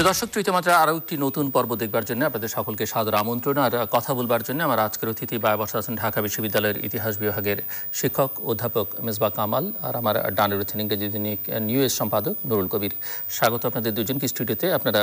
প্রিয় দর্শক তৃতীয়মাত্রা আরও একটি নতুন পর্ব দেখবার জন্য আপনাদের সকলকে সাদর আমন্ত্রণ। আর কথা বলবার জন্য আমার আজকের অতিথি বায়াবর্ষ আছেন ঢাকা বিশ্ববিদ্যালয়ের ইতিহাস বিভাগের শিক্ষক, অধ্যাপক মেজবা কামাল আর আমার ডানে রয়েছেন ইংরেজি দৈনিক নিউজ সম্পাদক নুরুল কবির। স্বাগত আপনাদের দুজনকে স্টুডিওতে। আপনারা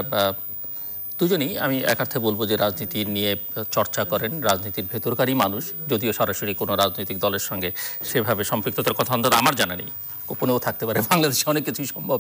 দুজনেই আমি একার্থে বলব যে রাজনীতি নিয়ে চর্চা করেন। রাজনীতির ভেতরকারই মানুষ, যদিও সরাসরি কোনো রাজনৈতিক দলের সঙ্গে সেভাবে সম্পৃক্ততার কথা অন্তত আমার জানা নেই। গোপনেও থাকতে পারে, বাংলাদেশে অনেক কিছুই সম্ভব।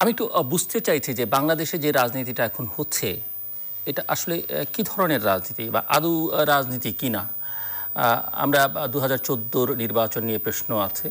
আমি একটু বুঝতে চাইছি যে বাংলাদেশে যে রাজনীতিটা এখন হচ্ছে, এটা আসলে কি ধরনের রাজনীতি বা আদৌ রাজনীতি কি না আমরা দু হাজার নির্বাচন নিয়ে প্রশ্ন আছে।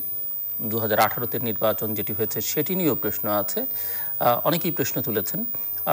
দু হাজার নির্বাচন যেটি হয়েছে সেটি নিয়েও প্রশ্ন আছে। অনেকেই প্রশ্ন তুলেছেন।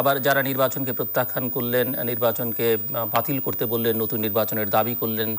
আবার যারা নির্বাচনকে প্রত্যাখ্যান করলেন, নির্বাচনকে বাতিল করতে বললেন, নতুন নির্বাচনের দাবি করলেন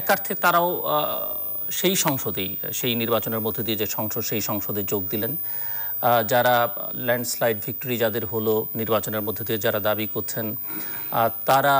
একার্থে তারাও সেই সংসদেই, সেই নির্বাচনের মধ্যে দিয়ে যে সংসদ, সেই সংসদে যোগ দিলেন। যারা ল্যান্ডস্লাইড ভিক্টরি যাদের হলো নির্বাচনের মধ্যে দিয়ে যারা দাবি করছেন তারা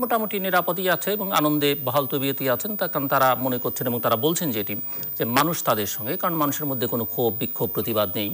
মোটামুটি নিরাপদই আছে এবং আনন্দে বহাল তবিয়তই আছেন। তা কারণ তারা মনে করছেন এবং তারা বলছেন যেটি যে মানুষ তাদের সঙ্গে, কারণ মানুষের মধ্যে কোনো ক্ষোভ, বিক্ষোভ, প্রতিবাদ নেই।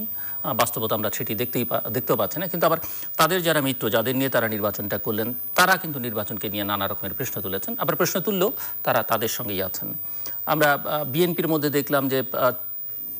বাস্তবতা আমরা সেটি দেখতেই দেখতেও পাচ্ছি না। কিন্তু আবার তাদের যারা মিত্র, যাদের নিয়ে তারা নির্বাচনটা করলেন, তারা কিন্তু নির্বাচনকে নিয়ে নানা রকমের প্রশ্ন তুলেছেন। আবার প্রশ্ন তুললেও তারা তাদের সঙ্গেই আছেন। আমরা বিএনপির মধ্যে দেখলাম যে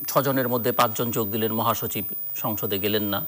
ছজনের মধ্যে পাঁচজন যোগ দিলেন মহাসচিব সংসদে গেলেন না।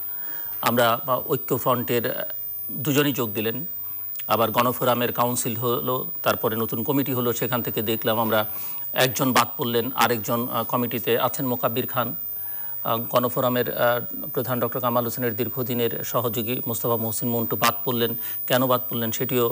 আমরা বা, ঐক্যফ্রন্টের দুজনই যোগ দিলেন। আবার গণফোরামের কাউন্সিল হলো তারপরে নতুন কমিটি হলো সেখান থেকে দেখলাম আমরা একজন বাদ পড়লেন আরেকজন কমিটিতে আছেন মোকাব্বির খান। গণফোরামের প্রধান ডক্টর কামাল হোসেনের দীর্ঘদিনের সহযোগী মোস্তফা মহসিন মন্টু বাদ পড়লেন। কেন বাদ পড়লেন সেটিও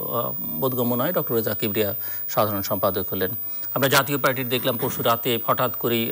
বোধগম্য নয়। ডক্টর রেজা কিবরিয়া সাধারণ সম্পাদক হলেন। আমরা জাতীয় পার্টির দেখলাম পরশু রাতে হঠাৎ করেই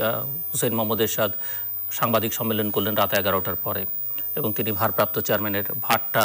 হুসেন মোহাম্মদ এরশাদ সাংবাদিক সম্মেলন করলেন রাত এগারোটার পরে এবং তিনি ভারপ্রাপ্ত চেয়ারম্যানের ভারটা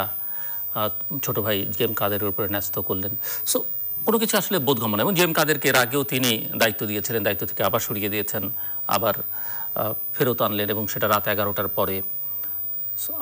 ছোট ভাই জি এম কাদেরের উপরে ন্যস্ত করলেন। সো কোনো কিছু আসলে বোধগম্য না এবং জি এম কাদেরকে এর আগেও তিনি দায়িত্ব দিয়েছিলেন, দায়িত্ব থেকে আবার সরিয়ে দিয়েছেন, আবার ফেরত আনলেন এবং সেটা রাত এগারোটার পরে।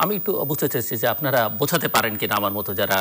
আমি একটু বুঝতে চাইছি যে আপনারা বোঝাতে পারেন কিনা আমার মতো যারা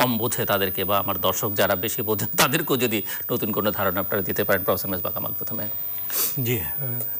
কম বোঝে তাদেরকে বা আমার দর্শক যারা বেশি বোঝেন, তাদেরকেও যদি নতুন কোনো ধারণা আপনারা দিতে পারেন প্রফেসর মেজবা কামাল প্রথমে। জি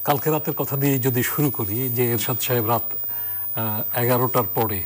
কালকে রাতের কথা দিয়ে যদি শুরু করি, যে এরশাদ সাহেব রাত এগারোটার পরে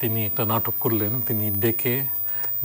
তিনি একটা নাটক করলেন, তিনি ডেকে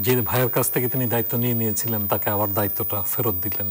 যে ভাইয়ের কাছ থেকে তিনি দায়িত্ব নিয়ে নিয়েছিলেন, তাকে আবার দায়িত্বটা ফেরত দিলেন।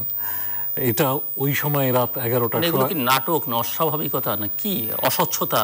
এটা ওই সময় রাত এগারোটার মানে সময় নাটক না অস্বাভাবিকতা না কি? অস্বচ্ছতা?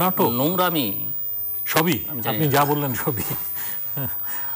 নাটক। নোংরামি? সবই। আপনি যা বললেন সবই।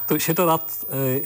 তো সেটা রাত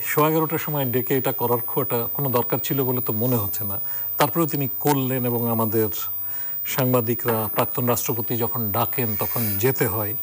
সোয়া এগারোটার সময় ডেকে এটা করার খুব একটা কোনো দরকার ছিল বলে তো মনে হচ্ছে না। তারপরেও তিনি করলেন এবং আমাদের সাংবাদিকরা প্রাক্তন রাষ্ট্রপতি যখন ডাকেন তখন যেতে হয়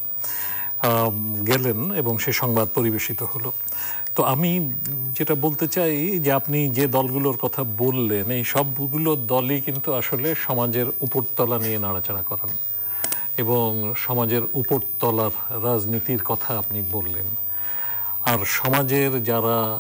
গেলেন এবং সে সংবাদ পরিবেশিত হলো। তো আমি যেটা বলতে চাই যে আপনি যে দলগুলোর কথা বললেন, এই সবগুলো দলই কিন্তু আসলে সমাজের উপরতলা নিয়ে নাড়াচাড়া করেন এবং সমাজের উপরতলার রাজনীতির কথা আপনি বললেন। আর সমাজের যারা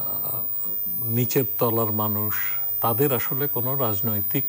নিচের তলার মানুষ, তাদের আসলে কোনো রাজনৈতিক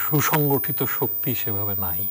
সুসংগঠিত শক্তি সেভাবে নাই।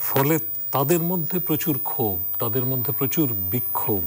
ফলে তাদের মধ্যে প্রচুর ক্ষোভ, তাদের মধ্যে প্রচুর বিক্ষোভ।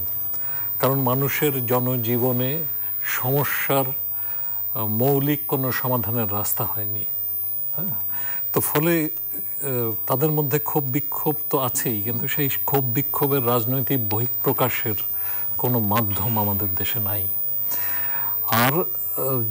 কারণ মানুষের জনজীবনে সমস্যার মৌলিক কোনো সমাধানের রাস্তা হয়নি। হ্যাঁ? তো ফলে তাদের মধ্যে ক্ষোভ বিক্ষোভ তো আছেই, কিন্তু সেই ক্ষোভ বিক্ষোভের রাজনৈতিক বহিঃপ্রকাশের কোনো মাধ্যম আমাদের দেশে নাই। আর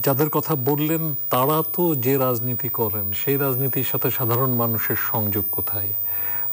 যাদের কথা বললেন, তারা তো যে রাজনীতি করেন, সেই রাজনীতির সাথে সাধারণ মানুষের সংযোগ কোথায়?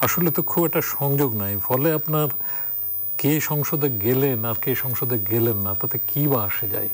আসলে তো খুব একটা সংযোগ নাই। ফলে আপনার কে সংসদে গেলেন আর কে সংসদে গেলেন না তাতে কি বা আসে যায়?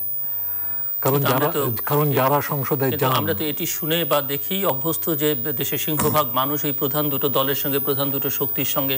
কারণ যারা কারণ যারা সংসদে যান আমরা তো এটি শুনে বা দেখেই অভ্যস্ত যে দেশের সিংহভাগ মানুষ এই প্রধান দুটো দলের সঙ্গে প্রধান দুটো শক্তির সঙ্গে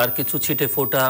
আর কিছু ছিটে ফোটা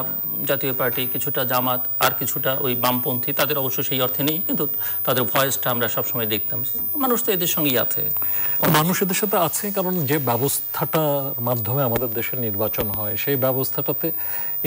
জাতীয় পার্টি, কিছুটা জামাত, আর কিছুটা ওই বামপন্থী, তাদের অবশ্য সেই অর্থে নেই, কিন্তু তাদের ভয়েসটা আমরা সবসময় দেখতাম। মানুষ তো এদের সঙ্গেই আছে। মানুষ এদের সাথে আছে, কারণ যে ব্যবস্থাটার মাধ্যমে আমাদের দেশে নির্বাচন হয়, সেই ব্যবস্থাটাতে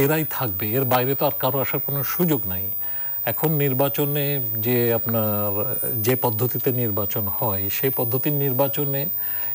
এরাই থাকবে। এর বাইরে তো আর কারও আসার কোনো সুযোগ নাই। এখন নির্বাচনে যে আপনার যে পদ্ধতিতে নির্বাচন হয়, সেই পদ্ধতির নির্বাচনে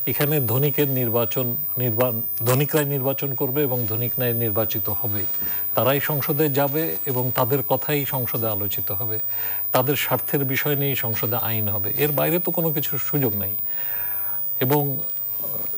এখানে ধনিকের নির্বাচন, নির্বা, ধনিকরাই নির্বাচন করবে এবং ধনিকরাই নির্বাচিত হবে। তারাই সংসদে যাবে এবং তাদের কথাই সংসদে আলোচিত হবে। তাদের স্বার্থের বিষয় নিয়েই সংসদে আইন হবে। এর বাইরে তো কোনো কিছুর সুযোগ নেই। এবং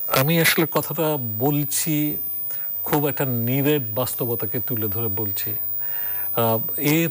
আমি আসলে কথাটা বলছি, খুব একটা নিরেট বাস্তবতাকে তুলে ধরে বলছি। এর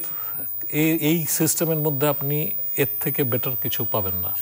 এই সিস্টেমের মধ্যে আপনি এর থেকে বেটার কিছু পাবেন না।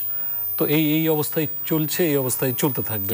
তো এই এই অবস্থায় চলছে এই অবস্থায় চলতে থাকবে।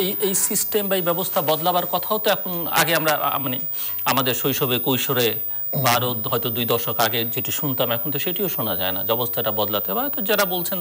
এই- এই- সিস্টেম বা এই ব্যবস্থা বদলাবার কথাও তো এখন আগে আমরা মানে আমাদের শৈশবে কৈশোরে বা আরও হয়তো দুই দশক আগে যেটি শুনতাম এখন তো সেটিও শোনা যায় না যে অবস্থাটা বদলাতে। হবে হয়তো যারা বলছেন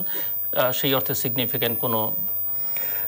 সেই অর্থে সিগনিফিক্যান্ট কোনো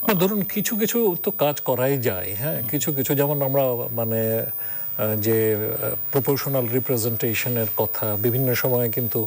না ধরুন কিছু কিছু তো কাজ করাই যায় হ্যাঁ? কিছু কিছু যেমন আমরা মানে যে প্রপোর্শনাল রিপ্রেজেন্টেশনের কথা বিভিন্ন সময়ে কিন্তু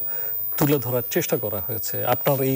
তুলে ধরার চেষ্টা করা হয়েছে। আপনার এই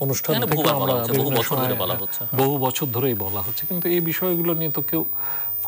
অনুষ্ঠান থেকে আমরা বহু বছর ধরেই বলা হচ্ছে। কিন্তু এই বিষয়গুলো নিয়ে তো কেউ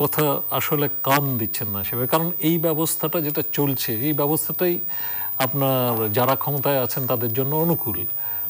কথা আসলে কান দিচ্ছেন না সেভাবে। কারণ এই ব্যবস্থাটা যেটা চলছে এই ব্যবস্থাটাই আপনার যারা ক্ষমতায় আছেন তাদের জন্য অনুকূল।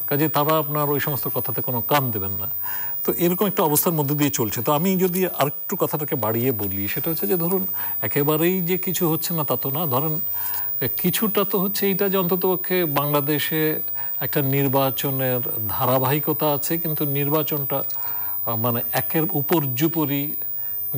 কাজে তারা আপনার ওই সমস্ত কথাতে কোনো কান দেবেন না। তো এরকম একটা অবস্থার মধ্যে দিয়ে চলছে। তো আমি যদি আরেকটু কথাটাকে বাড়িয়ে বলি সেটা হচ্ছে যে ধরুন একেবারেই যে কিছু হচ্ছে না তা তো না। ধরেন কিছুটা তো হচ্ছে এইটা যে অন্ততপক্ষে বাংলাদেশে একটা নির্বাচনের ধারাবাহিকতা আছে, কিন্তু নির্বাচনটা মানে একের উপর্যুপরি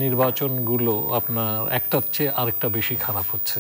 নির্বাচনগুলো আপনার একটার চেয়ে আরেকটা বেশি খারাপ হচ্ছে।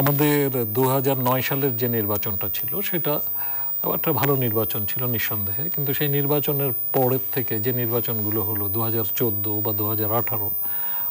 আমাদের দু হাজার নয় সালের যে নির্বাচনটা ছিল, সেটা একটা ভালো নির্বাচন ছিল নিঃসন্দেহে, কিন্তু সেই নির্বাচনের পরের থেকে যে নির্বাচনগুলো হলো দু হাজার চোদ্দ বা দু হাজার আঠারো,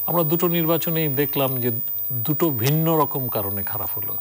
আমরা দুটো নির্বাচনেই দেখলাম যে দুটো ভিন্ন রকম কারণে খারাপ হলো।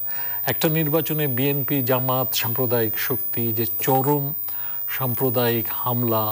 একটা নির্বাচনে বিএনপি, জামাত, সাম্প্রদায়িক শক্তি যে চরম সাম্প্রদায়িক হামলা,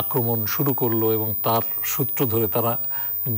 আক্রমণ শুরু করল এবং তার সূত্র ধরে তারা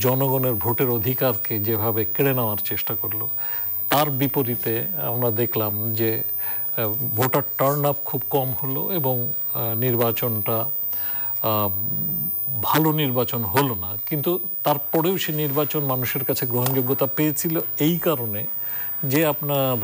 জনগণের ভোটের অধিকারকে যেভাবে কেড়ে নেওয়ার চেষ্টা করল, তার বিপরীতে আমরা দেখলাম যে ভোটার টার্ন আপ খুব কম হলো এবং নির্বাচনটা ভালো নির্বাচন হলো না। কিন্তু তারপরেও সে নির্বাচন মানুষের কাছে গ্রহণযোগ্যতা পেয়েছিল এই কারণে যে আপনার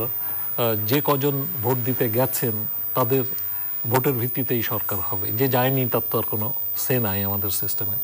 যে কজন ভোট দিতে গেছেন, তাদের ভোটের ভিত্তিতেই সরকার হবে। যে যায়নি, তার তো আর কোনো সে নাই আমাদের সিস্টেমে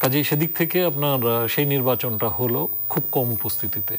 কাজেই সেদিক থেকে আপনার সেই নির্বাচনটা হলো খুব কম উপস্থিতিতে।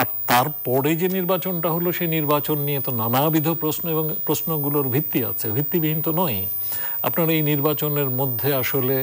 আর তারপরে যে নির্বাচনটা হলো, সেই নির্বাচন নিয়ে তো নানাবিধ প্রশ্ন এবং প্রশ্নগুলোর ভিত্তি আছে। ভিত্তিবিহীন তো নয়। আপনার এই নির্বাচনের মধ্যে আসলে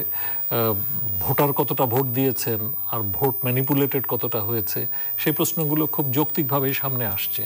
ভোটার কতটা ভোট দিয়েছেন আর ভোট ম্যানিপুলেটেড কতটা হয়েছে, সেই প্রশ্নগুলো খুব যৌক্তিকভাবেই সামনে আসছে।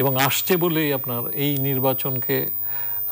এবং আসছে বলেই আপনার এই নির্বাচনকে,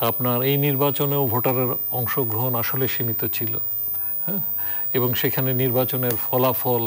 আপনার এই নির্বাচনেও ভোটারের অংশগ্রহণ আসলে সীমিত ছিল। হ্যাঁ? এবং সেখানে নির্বাচনের ফলাফল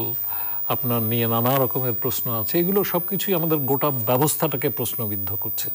আপনার নিয়ে নানা রকমের প্রশ্ন আছে। এগুলো সব কিছুই আমাদের গোটা ব্যবস্থাটাকে প্রশ্নবিদ্ধ করছে।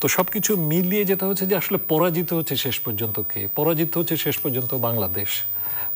তো সব কিছু মিলিয়ে যেটা হচ্ছে যে আসলে পরাজিত হচ্ছে শেষ পর্যন্ত কে? পরাজিত হচ্ছে শেষ পর্যন্ত বাংলাদেশ।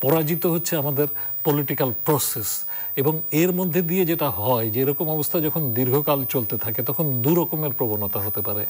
পরাজিত হচ্ছে আমাদের পলিটিক্যাল প্রসেস এবং এর মধ্যে দিয়ে যেটা হয় যে এরকম অবস্থা যখন দীর্ঘকাল চলতে থাকে, তখন দু রকমের প্রবণতা হতে পারে।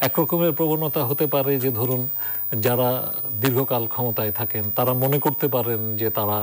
এক রকমের প্রবণতা হতে পারে যে ধরুন, যারা দীর্ঘকাল ক্ষমতায় থাকেন, তারা মনে করতে পারেন যে তারা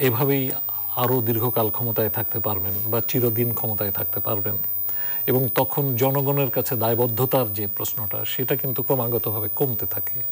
এভাবেই আরও দীর্ঘকাল ক্ষমতায় থাকতে পারবেন বা চিরদিন ক্ষমতায় থাকতে পারবেন। এবং তখন জনগণের কাছে দায়বদ্ধতার যে প্রশ্নটা, সেটা কিন্তু ক্রমাগতভাবে কমতে থাকে।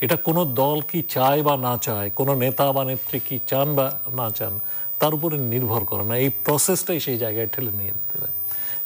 এটা কোনো দল কি চায় বা না চায়, কোনো নেতা বা নেত্রী কি চান বা না চান, তার উপরে নির্ভর করে না। এই প্রসেসটাই সেই জায়গায় ঠেলে নিয়ে দেবে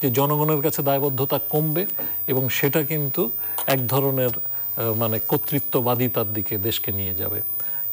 যে জনগণের কাছে দায়বদ্ধতা কমবে এবং সেটা কিন্তু এক ধরনের মানে কর্তৃত্ববাদিতার দিকে দেশকে নিয়ে যাবে।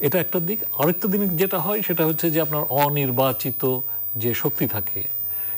এটা একটা দিক। আরেকটা দিক যেটা হয় সেটা হচ্ছে যে আপনার অনির্বাচিত যে শক্তি থাকে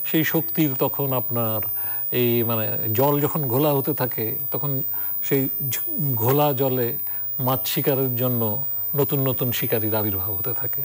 সেই শক্তির তখন আপনার এই মানে জল যখন ঘোলা হতে থাকে তখন সেই ঘোলা জলে মাছ শিকারের জন্য নতুন নতুন শিকারীর আবির্ভাব হতে থাকে।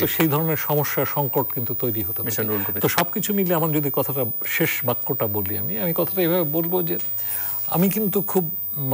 তো সেই ধরনের সমস্যা সংকট কিন্তু তৈরি হতে থাকে। তো সবকিছু মিলে আমার যদি কথাটা শেষ বাক্যটা বলি আমি আমি কথাটা এভাবে বলব যে আমি কিন্তু খুব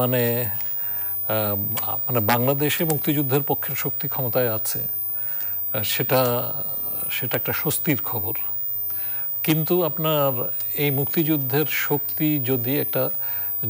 মানে মানে বাংলাদেশে মুক্তিযুদ্ধের পক্ষের শক্তি ক্ষমতায় আছে সেটা সেটা একটা স্বস্তির খবর। কিন্তু আপনার এই মুক্তিযুদ্ধের শক্তি যদি একটা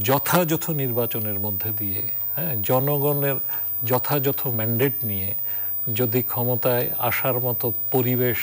যথাযথ নির্বাচনের মধ্যে দিয়ে হ্যাঁ জনগণের যথাযথ ম্যান্ডেট নিয়ে যদি ক্ষমতায় আসার মতো পরিবেশ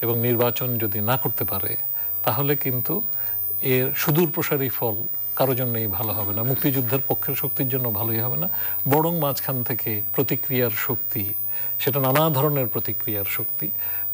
এবং নির্বাচন যদি না করতে পারে, তাহলে কিন্তু এর সুদূর প্রসারী ফল কারও জন্যই ভালো হবে না মুক্তিযুদ্ধের পক্ষের শক্তির জন্য ভালোই হবে না বরং মাঝখান থেকে প্রতিক্রিয়ার শক্তি সেটা নানা ধরনের প্রতিক্রিয়ার শক্তি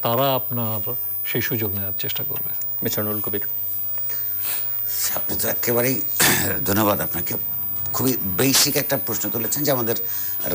তারা আপনার সেই সুযোগ নেওয়ার চেষ্টা করবে। Mission rule Kabir. আপনি তো একেবারেই ধন্যবাদ আপনাকে। খুবই বেসিক একটা প্রশ্ন তুলেছেন যে আমাদের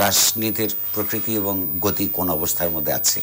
রাজনীতির প্রকৃতি এবং গতি কোন অবস্থার মধ্যে আছে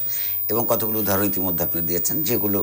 এবং কতগুলো উদাহরণ ইতিমধ্যে আপনি দিয়েছেন যেগুলো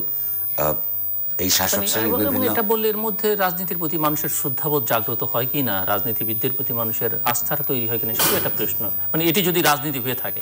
এই শাসক মানে শ্রেণির বিভিন্ন এটা বললে এর মধ্যে রাজনীতির প্রতি মানুষের শ্রদ্ধাবোধ জাগ্রত হয় কি না? রাজনীতিবিদদের প্রতি মানুষের আস্থার তৈরি হয় কিনা সেটা একটা প্রশ্ন। মানে এটি যদি রাজনীতি হয়ে থাকে।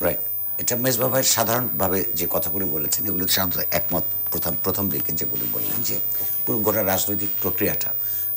রাইট এটা মেজবা ভাই সাধারণভাবে যে কথাগুলি বলেছেন এগুলো সাধারণত একমত। প্রথম প্রথম দিকে যেগুলো বললেন যে পুরো গোটা রাজনৈতিক প্রক্রিয়াটা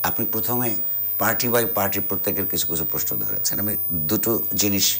আপনি প্রথমে পার্টি বাই পার্টি প্রত্যেকের কিছু কিছু প্রশ্ন ধরেছেন। আমি দুটো জিনিস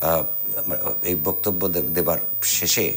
আহ, এই বক্তব্য দেবার শেষে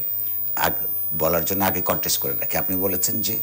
বলার জন্য আগে কন্টেস্ট করে রাখি। আপনি বলেছেন যে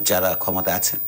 যারা ক্ষমতা আছেন,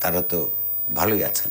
তারা তো ভালোই আছেন।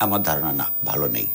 আমার ধারণা না, ভালো নেই।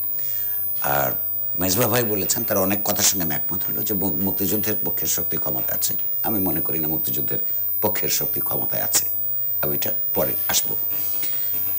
আর মেজবা ভাই বলেছেন, তার অনেক কথার সঙ্গে আমি একমত হলো যে মুক্তিযুদ্ধের পক্ষের শক্তি ক্ষমতা আছে। আমি মনে করি না মুক্তিযুদ্ধের পক্ষের শক্তি ক্ষমতায় আছে। আমি এটা পরে আসব।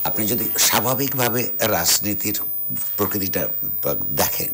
আপনি যদি স্বাভাবিকভাবে রাজনীতির প্রকৃতিটা দেখেন,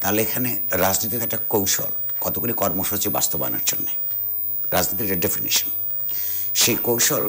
তাহলে এখানে রাজনীতির একটা কৌশল কতগুলি কর্মসূচি বাস্তবায়নের জন্য। রাজনীতির ডেফিনিশন সেই কৌশল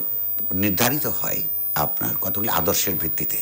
নির্ধারিত হয় আপনার কতগুলি আদর্শের ভিত্তিতে।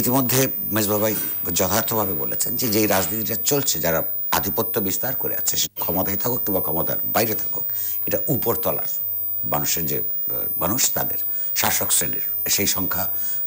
ইতিমধ্যে মেজবাবাই যথার্থভাবে বলেছেন যে, যেই রাজনীতিটা চলছে, যারা আধিপত্য বিস্তার করে আছে, সে ক্ষমতায় থাকুক কিংবা ক্ষমতার বাইরে থাকুক, এটা উপরতলার মানুষের যে মানুষ, তাদের শাসক শ্রেণির, সেই সংখ্যা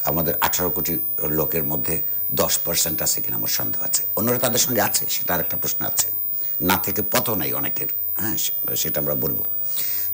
আমাদের আঠারো কোটি লোকের মধ্যে দশ পার্সেন্ট আছে কিনা আমার সন্দেহ আছে। অন্যরা তাদের সঙ্গে আছে, সেটা আর একটা প্রশ্ন আছে। না থেকে পত নাই অনেকের হ্যাঁ সেটা আমরা বলব।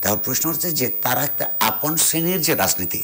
তাহলে প্রশ্ন হচ্ছে যে তারা একটা আপন শ্রেণির যে রাজনীতি,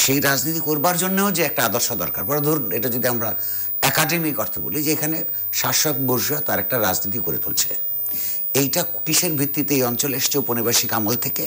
সেই রাজনীতি করবার জন্যও যে একটা আদর্শ দরকার। বড় ধরুন, এটা যদি আমরা একাডেমিক অর্থে বলি যে এখানে শাসক বর্ষীয় তার একটা রাজনীতি করে তুলছে। এইটা কিসের ভিত্তিতে এই অঞ্চলে এসছে উপনিবেশিক আমল থেকে,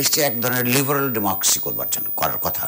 এসছে এক ধরনের লিবারাল ডেমোক্রেসি করবার জন্য, করার কথা।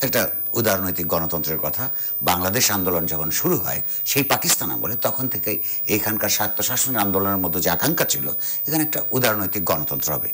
একটা উদারনৈতিক গণতন্ত্রের কথা, বাংলাদেশ আন্দোলন যখন শুরু হয়, সেই পাকিস্তান আমলে তখন থেকে এইখানকার স্বায়ত্তশাসনের আন্দোলনের মধ্যে যে আকাঙ্ক্ষা ছিল, এখানে একটা উদারনৈতিক গণতন্ত্র হবে।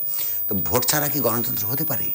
তো ভোট ছাড়া কি গণতন্ত্র হতে পারে?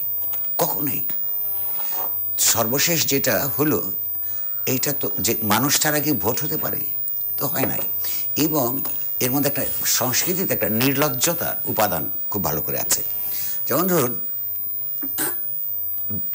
কখনোই। সর্বশেষ যেটা হলো, এইটা তো যে মানুষ ছাড়া কি ভোট হতে পারে, তো হয় নাই। এবং এর মধ্যে একটা সংস্কৃতিতে একটা নির্লজ্জতার উপাদান খুব ভালো করে আছে। যেমন ধরুন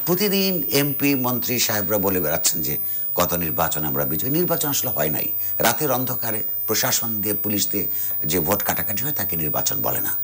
প্রতিদিন এমপি, মন্ত্রী সাহেবরা বলে বেড়াচ্ছেন যে, গত নির্বাচন আমরা বিজয়। নির্বাচন আসলে হয় নাই। রাতের অন্ধকারে প্রশাসন দিয়ে, পুলিশ দিয়ে যে ভোট কাটাকাটি হয়, তাকে নির্বাচন বলে না।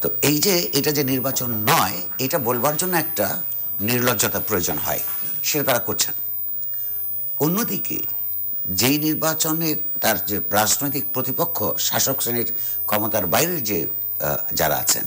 তো এই যে, এটা যে নির্বাচন নয়, এটা বলবার জন্য একটা নির্লজ্জতা প্রয়োজন হয়। সেটা তারা করছেন। অন্যদিকে, যেই নির্বাচনে তার যে রাজনৈতিক প্রতিপক্ষ, শাসক শ্রেণির ক্ষমতার বাইরের যে যারা আছেন,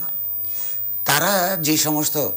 তারা যে সমস্ত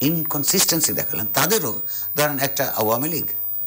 ইনকনসিস্টেন্সি দেখালেন, তাদেরও ধরেন একটা আওয়ামী লীগ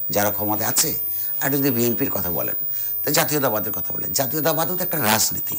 যারা ক্ষমতায় আছে আর যদি বিএনপির কথা বলেন, তো জাতীয়তাবাদের কথা বলেন, জাতীয়তাবাদও তো একটা রাজনীতি।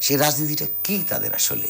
সেই রাজনীতিটা কি তাদের আসলে?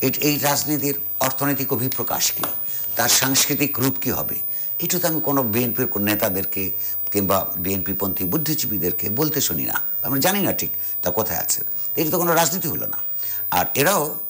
এই- এই রাজনীতির অর্থনৈতিক অভিপ্রকাশ কী? তার সাংস্কৃতিক রূপ কি হবে? এটা তো আমি কোনো বিএনপির নেতাদেরকে কিংবা বিএনপি পন্থী বুদ্ধিজীবীদেরকে বলতে শুনি না। আমরা জানি না ঠিক তা কোথায় আছে। এটা তো কোনো রাজনীতি হলো না। আর এরাও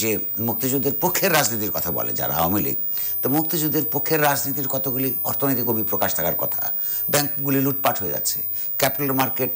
যে মুক্তিযুদ্ধের পক্ষের রাজনীতির কথা বলে যারা আওয়ামী লীগ তো মুক্তিযুদ্ধের পক্ষের রাজনীতির কতগুলি অর্থনৈতিক অভিপ্রকাশ থাকার কথা? ব্যাংকগুলি লুটপাট হয়ে যাচ্ছে ক্যাপিটাল মার্কেট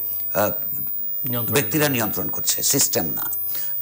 ব্যক্তিরা নিয়ন্ত্রণ করছে সিস্টেম না।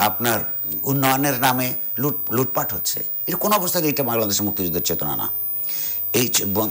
আপনার উন্নয়নের নামে লুট লুটপাট হচ্ছে। এর কোন অবস্থাতে এটা বাংলাদেশের মুক্তিযুদ্ধের চেতনা না। এই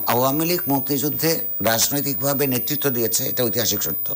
আওয়ামী লীগ মুক্তিযুদ্ধে রাজনৈতিকভাবে নেতৃত্ব দিয়েছে এটা ঐতিহাসিক সত্য।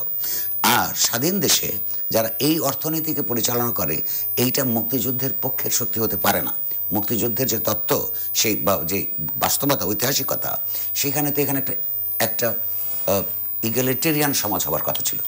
আর স্বাধীন দেশে যারা এই অর্থনীতিকে পরিচালনা করে, এইটা মুক্তিযুদ্ধের পক্ষের শক্তি হতে পারে না। মুক্তিযুদ্ধের যে তত্ত্ব, সেই বা যে বাস্তবতা, ঐতিহাসিকতা, সেখানে তো এখানে একটা একটা ইগালিটেরিয়ান সমাজ হওয়ার কথা ছিল।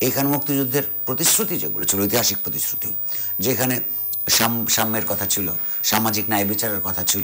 এখানে মুক্তিযুদ্ধের প্রতিশ্রুতি যেগুলো ছিল, ঐতিহাসিক প্রতিশ্রুতি, যেখানে সাম- সাম্যের কথা ছিল, সামাজিক ন্যায় বিচারের কথা ছিল,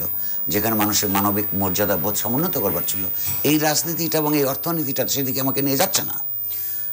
যেখানে মানুষের মানবিক মর্যাদা বোধ সমুন্নত করবার ছিল, এই রাজনীতিটা এবং এই অর্থনীতিটা সেদিকে আমাকে নিয়ে যাচ্ছে না।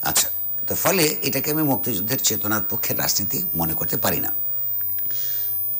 আচ্ছা তো ফলে এটাকে আমি মুক্তিযুদ্ধের চেতনার পক্ষে রাজনীতি মনে করতে পারি না।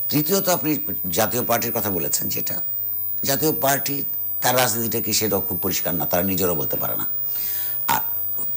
তৃতীয়ত আপনি জাতীয় পার্টির কথা বলেছেন যেটা। জাতীয় পার্টি তার রাজনীতিটা কি সেটাও খুব পরিষ্কার না, তারা নিজেরও বলতে পারে না। আর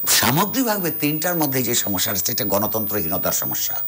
সামগ্রিকভাবে তিনটার মধ্যে যে সমস্যা আছে এটা গণতন্ত্রহীনতার সমস্যা।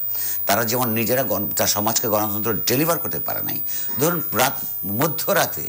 তারা যেমন নিজেরা গণ- তার সমাজকে গণতন্ত্র ডেলিভার করতে পারে নাই। ধরুন রাত মধ্যরাতে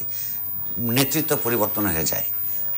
নেতৃত্ব পরিবর্তন হয়ে যায়।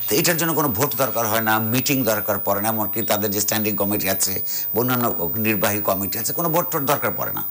তো এটার জন্য কোনো ভোট দরকার হয় না, মিটিং দরকার পড়ে না, এমনকি তাদের যে স্ট্যান্ডিং কমিটি আছে অন্যান্য নির্বাহী কমিটি আছে, কোনো ভোট দরকার পড়ে না।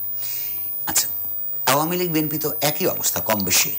আচ্ছা আওয়ামী লীগ, বিএনপি তো একই অবস্থা, কম বেশি।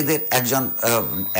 এদের একজন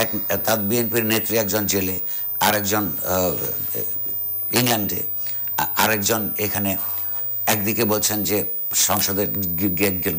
এক, তার বিএনপির নেত্রী একজন জেলে, আরেকজন ইংল্যান্ডে আরেকজন এখানে একদিকে বলছেন যে সংসদে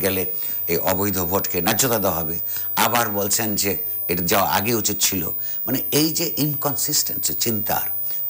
গেলে এই অবৈধ ভোটকে ন্যায্যতা দেওয়া হবে। আবার বলছেন যে এটা যাওয়া আগে উচিত ছিল। মানে এই যে ইনকনসিস্টেন্সি চিন্তার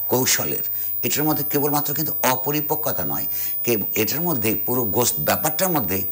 কৌশলের, এটার মধ্যে কেবলমাত্র কিন্তু অপরিপক্কতা নয় কে এটার মধ্যে পুরো গোস্ত ব্যাপারটার মধ্যে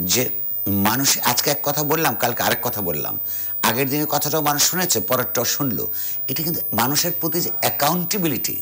যে মানুষ, আজকে এক কথা বললাম, কালকে আরেক কথা বললাম। আগের দিনের কথাটাও মানুষ শুনেছে, পরেরটাও শুনলো। এটা কিন্তু মানুষের প্রতি যে অ্যাকাউন্টেবিলিটি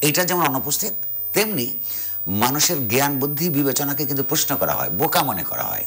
এটা যেমন অনুপস্থিত, তেমনি মানুষের জ্ঞান, বুদ্ধি, বিবেচনাকে কিন্তু প্রশ্ন করা হয়, বোকা মনে করা হয়।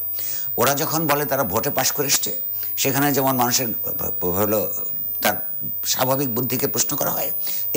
ওরা যখন বলে তারা ভোটে পাশ করে এসছে, সেখানে যেমন মানুষের হলো তার স্বাভাবিক বুদ্ধিকে প্রশ্ন করা হয়,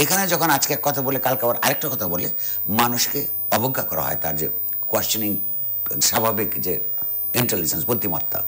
এখানে যখন আজকে এক কথা বলে, কালকে আবার আরেকটা কথা বলে, মানুষকে অবজ্ঞা করা হয় তার যে কোয়েশ্চেনিং স্বাভাবিক যে ইন্টেলিজেন্স বুদ্ধিমত্তা।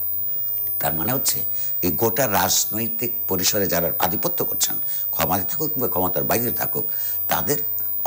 তার মানে হচ্ছে, এই গোটা রাজনৈতিক পরিসরে যারা আধিপত্য করছেন ক্ষমতায় থাকুক কিংবা ক্ষমতার বাইরে থাকুক, তাদের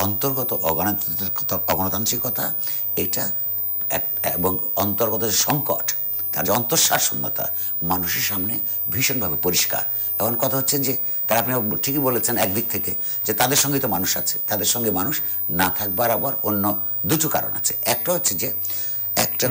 অন্তর্গত অগণতান্ত্রিকতা অগণতান্ত্রিকতা, এটা এবং অন্তর্গত সংকট তার যে অন্তঃসার শূন্যতা মানুষের সামনে ভীষণভাবে পরিষ্কার। এখন কথা হচ্ছে যে তারা আপনি ঠিকই বলেছেন একদিক থেকে যে তাদের সঙ্গে তো মানুষ আছে তাদের সঙ্গে মানুষ না থাকবার আবার অন্য দুটো কারণ আছে। একটা হচ্ছে যে একটা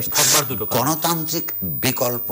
দুটো গণতান্ত্রিক বিকল্প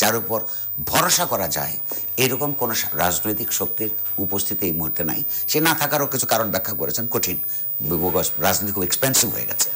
যার উপর ভরসা করা যায় এরকম কোন রাজনৈতিক শক্তির উপস্থিতি এই মুহূর্তে নাই। সে না থাকারও কিছু কারণ ব্যাখ্যা করেছেন কঠিন রাজনীতি খুব এক্সপেন্সিভ হয়ে গেছে।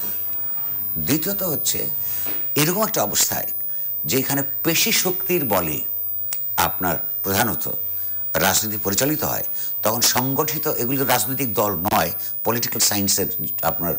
দ্বিতীয়ত হচ্ছে এরকম একটা অবস্থায় যেখানে পেশি শক্তির বলে আপনার প্রধানত রাজনীতি পরিচালিত হয়, তখন সংগঠিত এগুলি তো রাজনৈতিক দল নয় পলিটিক্যাল সায়েন্সের আপনার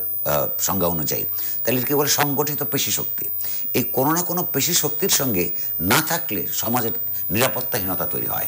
সংজ্ঞা অনুযায়ী। তাহলে একে বলে সংগঠিত পেশি শক্তি। এই কোনো না কোনো পেশি শক্তির সঙ্গে না থাকলে সমাজের নিরাপত্তাহীনতা তৈরি হয়।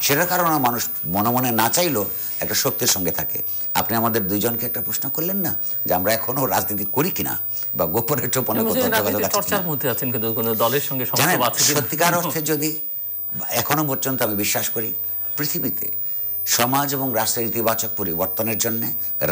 সেটার কারণে মানুষ মনে মনে না চাইলেও একটা শক্তির সঙ্গে থাকে। আপনি আমাদের দুইজনকে একটা প্রশ্ন করলেন না যে আমরা এখনও রাজনীতি করি কিনা? বা গোপনে টোপনে চর্চার মধ্যে আছেন কিন্তু কোনো দলের সঙ্গে সত্যিকার অর্থে যদি এখনও পর্যন্ত আমি বিশ্বাস করি পৃথিবীতে সমাজ এবং রাষ্ট্রের ইতিবাচক পরিবর্তনের জন্য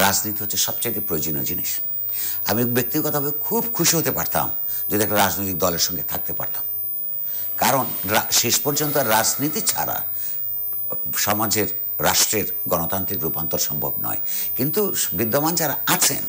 রাজনীতি হচ্ছে সবচেয়ে প্রয়োজনীয় জিনিস। আমি ব্যক্তিগতভাবে খুব খুশি হতে পারতাম যদি একটা রাজনৈতিক দলের সঙ্গে থাকতে পারতাম। কারণ শেষ পর্যন্ত রাজনীতি ছাড়া সমাজের রাষ্ট্রের গণতান্ত্রিক রূপান্তর সম্ভব নয়। কিন্তু বিদ্যমান যারা আছেন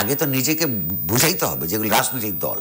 আগে তো নিজেকে বুঝাইতে হবে যেগুলো রাজনৈতিক দল।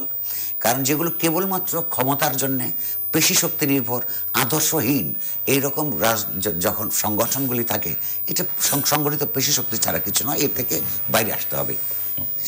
কারণ যেগুলো কেবলমাত্র ক্ষমতার জন্যে পেশি শক্তি নির্ভর আদর্শহীন এইরকম রাজ যখন সংগঠনগুলি থাকে এটা সংগঠিত পেশি শক্তি ছাড়া কিছু নয় এর থেকে বাইরে আসতে হবে।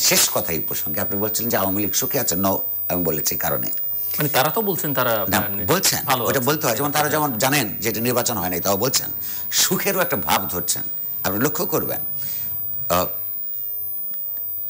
শেষ কথা এই প্রসঙ্গে। আপনি বলছিলেন যে আওয়ামী লীগ সুখে আছে? ন আমি বলেছি কারণে। মানে তারা তো বলছেন তারা মানে বলছেন। ওটা বলতে হয়। যেমন তারা যেমন জানেন যে এটা নির্বাচন হয় নাই তাও বলছেন। সুখেরও একটা ভাব ধরছেন। আপনি লক্ষ্য করবেন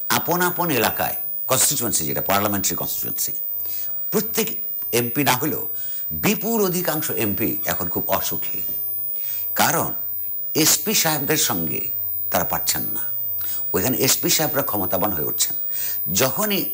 আপন আপন এলাকায় কনস্টিটিউয়েন্সি যেটা পার্লামেন্টারি কনস্টিটিউয়েন্সি প্রত্যেক এমপি না হলেও বিপুল অধিকাংশ এমপি এখন খুব অসুখী। কারণ এসপি সাহেবদের সঙ্গে তারা পারছেন না। ওইখানে এসপি সাহেবরা ক্ষমতাবান হয়ে উঠছেন। যখনই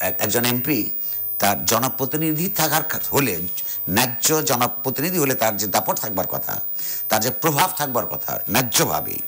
একজন এমপি তার জনপ্রতিনিধি থাকার হলে, ন্যায্য জনপ্রতিনিধি হলে তার যে দাপট থাকবার কথা, তার যে প্রভাব থাকবার কথা, ন্যায্যভাবে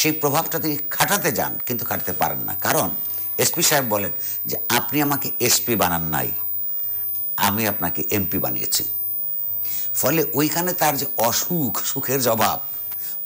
সেই প্রভাবটা তিনি খাটাতে যান, কিন্তু খাটাতে পারেন না। কারণ এসপি সাহেব বলেন যে, আপনি আমাকে এসপি বানান নাই, আমি আপনাকে এমপি বানিয়েছি। ফলে ওইখানে তার যে অসুখ, সুখের জবাব,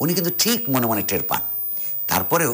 উনি কিন্তু ঠিক মনে মনে টের পান। তারপরেও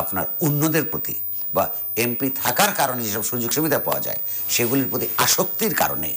আপনার অন্যদের প্রতি বা এমপি থাকার কারণে যেসব সুযোগ সুবিধা পাওয়া যায়, সেগুলির প্রতি আসক্তির কারণে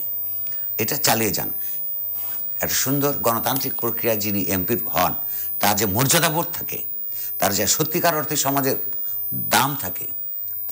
এটা চালিয়ে যান। একটা সুন্দর গণতান্ত্রিক প্রক্রিয়া যিনি এমপি হন তার যে মর্যাদাবোধ থাকে, তার যে সত্যিকার অর্থে সমাজের দাম থাকে,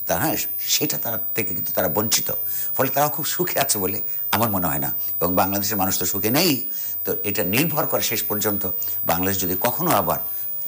তা হ্যাঁ সেটা তার থেকে কিন্তু তারা বঞ্চিত। ফলে তারা খুব সুখে আছে বলে আমার মনে হয় না। এবং বাংলাদেশের মানুষ তো সুখে নেই। তো এটা নির্ভর করে শেষ পর্যন্ত। বাংলাদেশ যদি কখনো আবার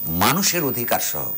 মানুষের অধিকার সহ,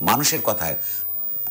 মানুষের কথায়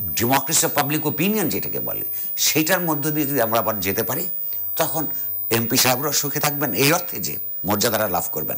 ডেমোক্রেসি পাবলিক ওপিনিয়ন যেটাকে বলে, সেটার মধ্য দিয়ে যদি আমরা আবার যেতে পারি, তখন এমপি সাহেবরাও সুখে থাকবেন। এই অর্থে যে মর্যাদারা লাভ করবেন।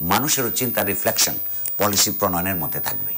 মানুষেরও চিন্তা রিফ্লেকশন পলিসি প্রণয়নের মধ্যে থাকবে।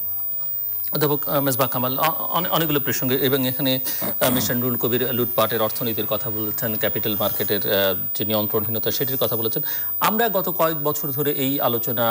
অধ্যাপক আহ, মেজবাহ কামাল অনেকগুলো প্রসঙ্গে এবং এখানে মিস্টার রুল কবির লুটপাটের অর্থনীতির কথা বলেছেন ক্যাপিটাল মার্কেটের যে নিয়ন্ত্রণহীনতা সেটির কথা বলেছেন। আমরা গত কয়েক বছর ধরে এই আলোচনা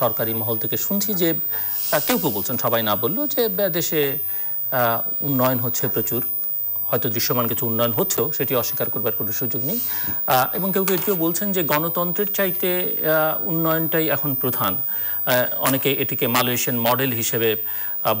সরকারি মহল থেকে শুনছি যে কেউ কেউ বলছেন সবাই না বললেও যে দেশে উন্নয়ন হচ্ছে প্রচুর। হয়তো দৃশ্যমান কিছু উন্নয়ন হচ্ছেও, সেটি অস্বীকার করবার কোনো সুযোগ নেই। এবং কেউ কেউ এটিও বলছেন যে গণতন্ত্রের চাইতে উন্নয়নটাই এখন প্রধান। অনেকে এটিকে মালয়েশিয়ান মডেল হিসেবে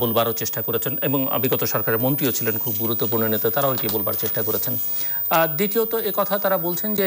বলবারও চেষ্টা করেছেন এবং বিগত সরকারের মন্ত্রীও ছিলেন খুব গুরুত্বপূর্ণ নেতা, তারাও এটি বলবার চেষ্টা করেছেন। দ্বিতীয়ত কথা তারা বলছেন যে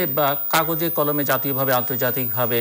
কাগজে, কলমে জাতীয়ভাবে, আন্তর্জাতিকভাবে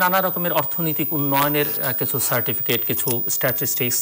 নানা রকমের অর্থনৈতিক উন্নয়নের কিছু সার্টিফিকেট কিছু স্ট্যাটিস্টিক্স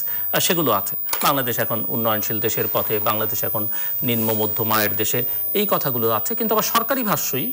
সেগুলো আছে। বাংলাদেশ এখন উন্নয়নশীল দেশের পথে, বাংলাদেশ এখন নিম্ন মধ্যম আয়ের দেশে, এই কথাগুলো আছে। কিন্তু আবার সরকারি ভাষ্যই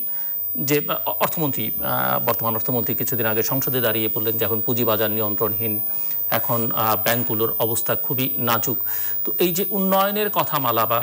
যে অর্থমন্ত্রী বর্তমান অর্থমন্ত্রী কিছুদিন আগে সংসদে দাঁড়িয়ে পড়লেন যে, এখন পুঁজিবাজার নিয়ন্ত্রণহীন এখন ব্যাংকগুলোর অবস্থা খুবই নাজুক। তো এই যে উন্নয়নের কথামালা বা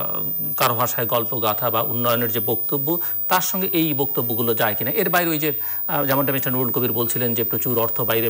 কারও ভাষায় গল্প গাথা বা উন্নয়নের যে বক্তব্য, তার সঙ্গে এই বক্তব্যগুলো যায় কিনা? এর বাইরে ওই যে যেমনটা মিস্টার নুরুল কবির বলছিলেন যে প্রচুর অর্থ বাইরে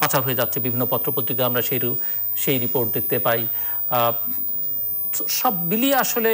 পাচার হয়ে যাচ্ছে, বিভিন্ন পত্রপত্রিকা আমরা সেই সেই রিপোর্ট দেখতে পাই। সব মিলিয়ে আসলে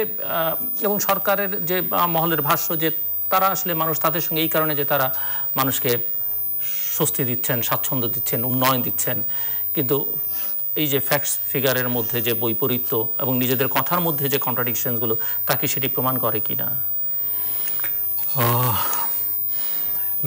এবং সরকারের যে মহলের ভাষ্য যে তারা আসলে মানুষ তাদের সঙ্গে এই কারণে যে তারা মানুষকে স্বস্তি দিচ্ছেন, স্বাচ্ছন্দ্য দিচ্ছেন, উন্নয়ন দিচ্ছেন কিন্তু এই যে ফ্যাক্টস ফিগারের মধ্যে যে বৈপরীত্য এবং নিজেদের কথার মধ্যে যে কন্ট্রাডিকশনগুলো তাকে সেটি প্রমাণ করে কি না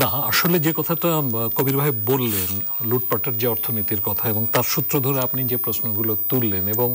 না, আসলে যে কথাটা কবির ভাই বললেন, লুটপাটের যে অর্থনীতির কথা এবং তার সূত্র ধরে আপনি যে প্রশ্নগুলো তুললেন এবং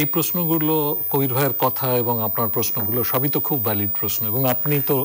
এই প্রশ্নগুলো কবির ভাইয়ের কথা এবং আপনার প্রশ্নগুলো সবই তো খুব ভ্যালিড প্রশ্ন এবং আপনি তো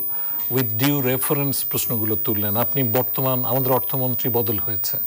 উইথ ডিউ রেফারেন্স প্রশ্নগুলো তুললেন। আপনি বর্তমান, আমাদের অর্থমন্ত্রী বদল হয়েছে।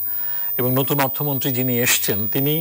এবং নতুন অর্থমন্ত্রী যিনি এসছেন, তিনি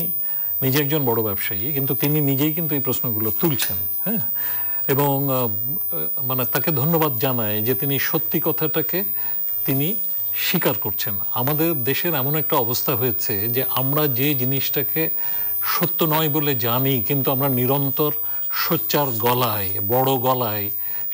নিজে একজন বড় ব্যবসায়ী, কিন্তু তিনি নিজেই কিন্তু এই প্রশ্নগুলো তুলছেন হ্যাঁ? এবং মানে তাকে ধন্যবাদ জানায় যে তিনি সত্যি কথাটাকে তিনি স্বীকার করছেন। আমাদের দেশের এমন একটা অবস্থা হয়েছে যে আমরা যে জিনিসটাকে সত্য নয় বলে জানি, কিন্তু আমরা নিরন্তর সোচ্চার গলায়, বড় গলায়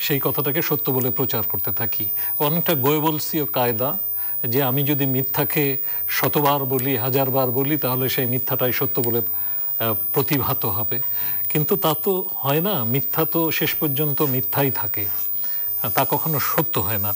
সেই কথাটাকে সত্য বলে প্রচার করতে থাকি। অনেকটা গোয়েবলসীয় কায়দা যে আমি যদি মিথ্যাকে শতবার বলি, হাজারবার বলি, তাহলে সেই মিথ্যাটাই সত্য বলে প্রতিভাত হবে। কিন্তু তা তো হয় না। মিথ্যা তো শেষ পর্যন্ত মিথ্যাই থাকে। তা কখনো সত্য হয় না।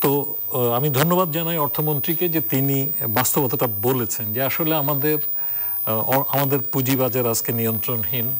তো আমি ধন্যবাদ জানাই অর্থমন্ত্রীকে যে তিনি বাস্তবতাটা বলেছেন যে আসলে আমাদের আমাদের পুঁজিবাজার আজকে নিয়ন্ত্রণহীন।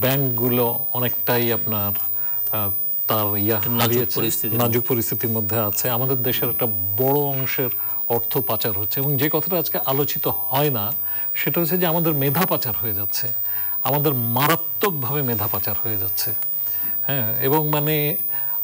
ব্যাংকগুলো অনেকটাই আপনার তার ইয়া নাজুক পরিস্থিতির নাজুক পরিস্থিতির মধ্যে আছে। আমাদের দেশের একটা বড় অংশের অর্থ পাচার হচ্ছে এবং যে কথাটা আজকে আলোচিত হয় না সেটা হচ্ছে যে আমাদের মেধা পাচার হয়ে যাচ্ছে। আমাদের মারাত্মকভাবে মেধা পাচার হয়ে যাচ্ছে। হ্যাঁ এবং মানে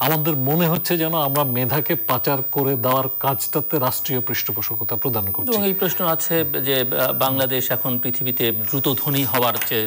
আমাদের মনে হচ্ছে যেন আমরা মেধাকে পাচার করে দেওয়ার কাজটাতে রাষ্ট্রীয় পৃষ্ঠপোষকতা প্রদান করছি। এবং এই প্রশ্ন আছে যে বাংলাদেশ এখন পৃথিবীতে দ্রুত ধনী হওয়ার যে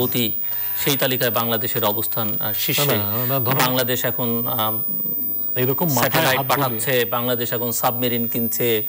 গতি সেই তালিকায় বাংলাদেশের অবস্থান শীর্ষে। বাংলাদেশ এখন এরকম স্যাটেলাইট পাঠাচ্ছে বাংলাদেশ এখন সাবমেরিন কিনছে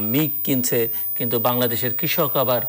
মিগ কিনছে কিন্তু বাংলাদেশের কৃষক আবার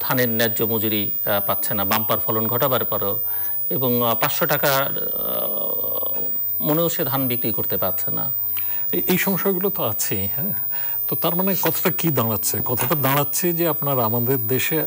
ধানের ন্যায্য মজুরি পাচ্ছে না। বাম্পার ফলন ঘটাবার পরও। এবং পাঁচশো টাকা মনেও সে ধান বিক্রি করতে পারছে না। এই- সমস্যাগুলো তো আছেই হ্যাঁ? তো তার মানে কথাটা কি দাঁড়াচ্ছে? কথাটা দাঁড়াচ্ছে যে আপনার আমাদের দেশে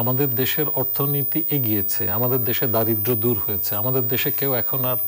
আমাদের দেশের অর্থনীতি এগিয়েছে, আমাদের দেশে দারিদ্র দূর হয়েছে, আমাদের দেশে কেউ এখন আর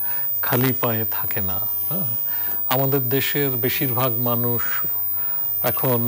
খালি পায়ে থাকে না হ্যাঁ? আমাদের দেশের বেশিরভাগ মানুষ এখন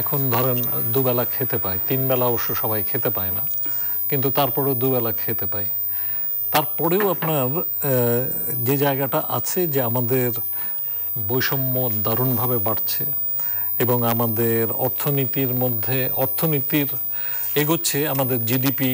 এখন ধরেন দুবেলা খেতে পায় তিন বেলা অবশ্য সবাই খেতে পায় না, কিন্তু তারপরেও দুবেলা খেতে পায়। তারপরেও আপনার যে জায়গাটা আছে যে আমাদের বৈষম্য দারুণভাবে বাড়ছে এবং আমাদের অর্থনীতির মধ্যে, অর্থনীতির এগোচ্ছে, আমাদের জিডিপি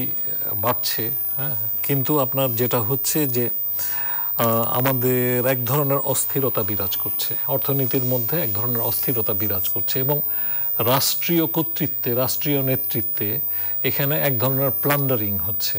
বাড়ছে হ্যাঁ? কিন্তু আপনার যেটা হচ্ছে যে আমাদের এক ধরনের অস্থিরতা বিরাজ করছে। অর্থনীতির মধ্যে এক ধরনের অস্থিরতা বিরাজ করছে এবং রাষ্ট্রীয় কর্তৃত্বে, রাষ্ট্রীয় নেতৃত্বে এখানে এক ধরনের প্লান্ডারিং হচ্ছে।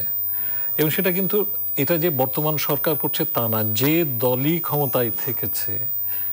এবং সেটা কিন্তু, এটা যে বর্তমান সরকার করছে তা না, যে দলই ক্ষমতায় থেকেছে,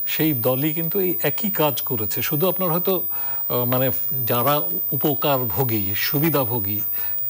সেই দলই কিন্তু এই একই কাজ করেছে। শুধু আপনার হয়তো মানে যারা উপকারভোগী, সুবিধাভোগী,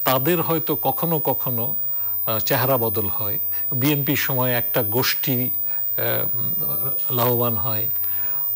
তাদের হয়তো কখনো কখনো চেহারা বদল হয়। বিএনপির সময় একটা গোষ্ঠী লাভবান হয়।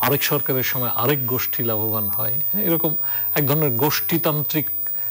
আরেক সরকারের সময় আরেক গোষ্ঠী লাভবান হয়। এরকম এক ধরনের গোষ্ঠীতান্ত্রিক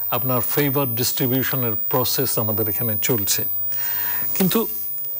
আপনার ফেভার ডিস্ট্রিবিউশনের প্রসেস আমাদের এখানে চলছে। কিন্তু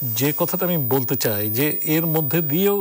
যে কথাটা আমি বলতে চাই, যে এর মধ্যে দিয়েও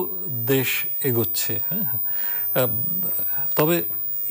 দেশ এগোচ্ছে হ্যাঁ? তবে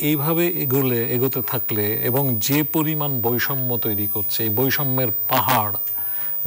এইভাবে এগোলে, এগোতে থাকলে এবং যে পরিমাণ বৈষম্য তৈরি করছে, এই বৈষম্যের পাহাড়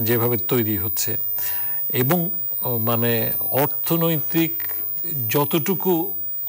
যেভাবে তৈরি হচ্ছে এবং মানে অর্থনৈতিক যতটুকু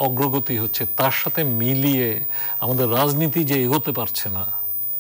অগ্রগতি হচ্ছে তার সাথে মিলিয়ে আমাদের রাজনীতি যে এগোতে পারছে না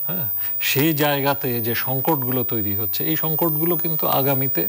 হ্যাঁ সেই জায়গাতে যে সংকটগুলো তৈরি হচ্ছে, এই সংকটগুলো কিন্তু আগামীতে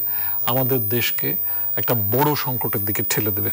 আমাদের দেশকে একটা বড় সংকটের দিকে ঠেলে দেবে।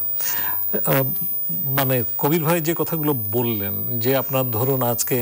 মানে কবির ভাই যে কথাগুলো বললেন যে আপনার ধরুন আজকে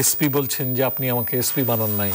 এসপি বলছেন যে আপনি আমাকে এসপি বানান নাই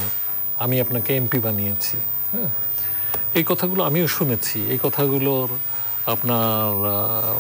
আমি আপনাকে এমপি বানিয়েছি হ্যাঁ? এই কথাগুলো আমিও শুনেছি। এই কথাগুলোর আপনার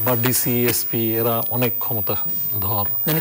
বা ডিসি এসপি এরা অনেক ক্ষমতা ধর মানে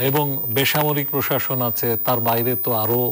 এবং বেসামরিক প্রশাসন আছে তার বাইরে তো আরও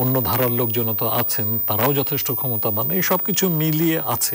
অন্য ধারার লোকজন তো আছেন তারাও যথেষ্ট ক্ষমতাবান এই সব কিছু মিলিয়ে আছে।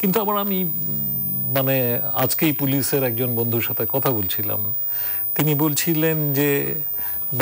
কিন্তু আবার আমি মানে আজকেই পুলিশের একজন বন্ধুর সাথে কথা বলছিলাম। তিনি বলছিলেন যে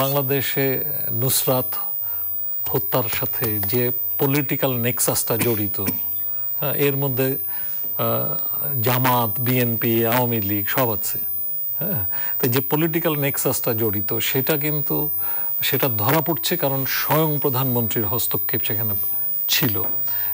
বাংলাদেশে নুসরাত হত্যার সাথে যে পলিটিক্যাল নেক্সাসটা জড়িত হ্যাঁ, এর মধ্যে জামাত বিএনপি আওয়ামী লীগ সব আছে হ্যাঁ তো যে পলিটিক্যাল নেক্সাসটা জড়িত সেটা কিন্তু সেটা ধরা পড়ছে কারণ স্বয়ং প্রধানমন্ত্রীর হস্তক্ষেপ সেখানে ছিল।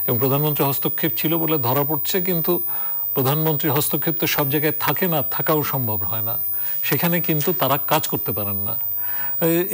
এবং প্রধানমন্ত্রীর হস্তক্ষেপ ছিল বলে ধরা পড়ছে, কিন্তু প্রধানমন্ত্রীর হস্তক্ষেপ তো সব জায়গায় থাকে না, থাকাও সম্ভব হয় না। সেখানে কিন্তু তারা কাজ করতে পারেন না।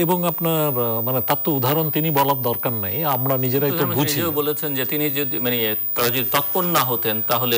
এবং আপনার মানে তার তো উদাহরণ তিনি বলার দরকার নেই আমরা নিজেরাই তো বুঝি। বলেছেন যে তিনি যদি মানে তারা যদি তৎপর না হতেন তাহলে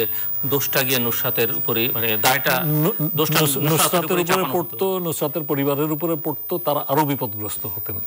দোষটা গিয়ে নুসরাতের উপরে মানে দায়টা দোষটা নুসরাতের উপরে। পড়তো নুসরাতের পরিবারের উপরে পড়তো তারা আরও বিপদগ্রস্ত হতেন।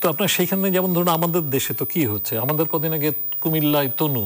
তো আপনার সেইখানে যেমন ধরুন আমাদের দেশে তো কি হচ্ছে আমাদের কদিন আগে কুমিল্লায় তনু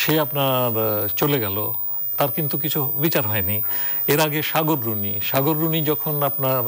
সে আপনার চলে গেল তার কিন্তু কিছু বিচার হয়নি। এর আগে সাগর রুনি সাগর রুনি যখন আপনার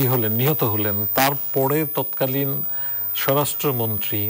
ই হলেন নিহত হলেন। তারপরে তৎকালীন স্বরাষ্ট্রমন্ত্রী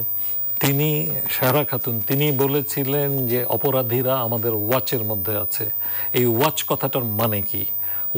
তিনি সারা খাতুন তিনি বলেছিলেন যে অপরাধীরা আমাদের ওয়াচের মধ্যে আছে। এই ওয়াচ কথাটার মানে কি?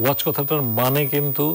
ওয়াচ কথাটার মানে কিন্তু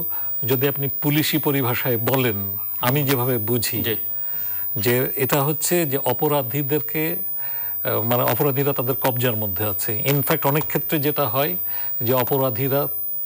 যদি আপনি পুলিশি পরিভাষায় বলেন আমি যেভাবে বুঝি। যে এটা হচ্ছে যে অপরাধীদেরকে মানে অপরাধীরা তাদের কবজার মধ্যে আছে। ইনফ্যাক্ট অনেক ক্ষেত্রে যেটা হয় যে অপরাধীরা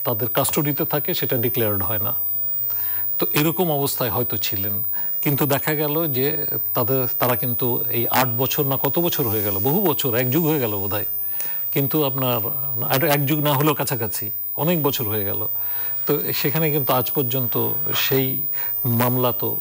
তাদের কাস্টডিতে থাকে, সেটা ডিক্লেয়ার্ড হয় না। তো এরকম অবস্থায় হয়তো ছিলেন। কিন্তু দেখা গেল যে তাদের, তারা কিন্তু এই আট বছর না কত বছর হয়ে গেল? বহু বছর, এক যুগ হয়ে গেল বোধহয়। কিন্তু আপনার এক যুগ না হলেও কাছাকাছি, অনেক বছর হয়ে গেল। তো সেখানে কিন্তু আজ পর্যন্ত সেই মামলা তো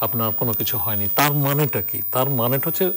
আপনার কোনো কিছু হয়নি। তার মানেটা কি? তার মানেটা হচ্ছে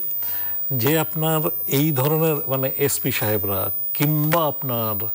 যে আপনার এই ধরনের মানে এসপি সাহেবরা কিংবা আপনার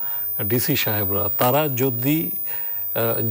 ডিসি সাহেবরা, তারা যদি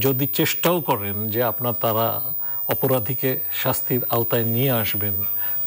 যদি চেষ্টাও করেন যে আপনার তারা অপরাধীকে শাস্তির আওতায় নিয়ে আসবেন,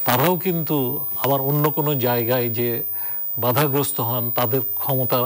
তারাও কিন্তু আবার অন্য কোনো জায়গায় যে বাধাগ্রস্ত হন তাদের ক্ষমতা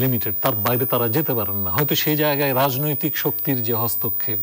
লিমিটেড তার বাইরে তারা যেতে পারেন না। হয়তো সেই জায়গায় রাজনৈতিক শক্তির যে হস্তক্ষেপ,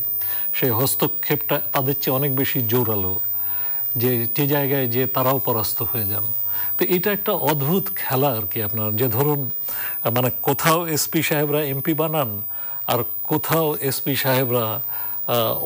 সেই হস্তক্ষেপটা তাদের চেয়ে অনেক বেশি জোরালো, যে যে জায়গায় যে তারাও পরাস্ত হয়ে যান। তো এটা একটা অদ্ভুত খেলা আর কি আপনার। যে ধরুন মানে কোথাও এসপি সাহেবরা এমপি বানান আর কোথাও এসপি সাহেবরা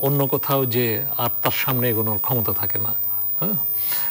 অন্য কোথাও যে আর তার সামনে এগোনোর ক্ষমতা থাকে না। হ্যাঁ?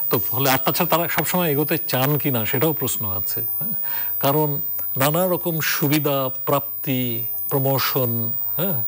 তো ফলে আর ছাড়া তারা সবসময় এগোতে চান কি না সেটাও প্রশ্ন আছে। হ্যাঁ? কারণ নানা রকম সুবিধা, প্রাপ্তি, প্রমোশন হ্যাঁ?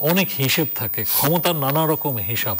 অনেক হিসেব থাকে। ক্ষমতার নানা রকম হিসাব।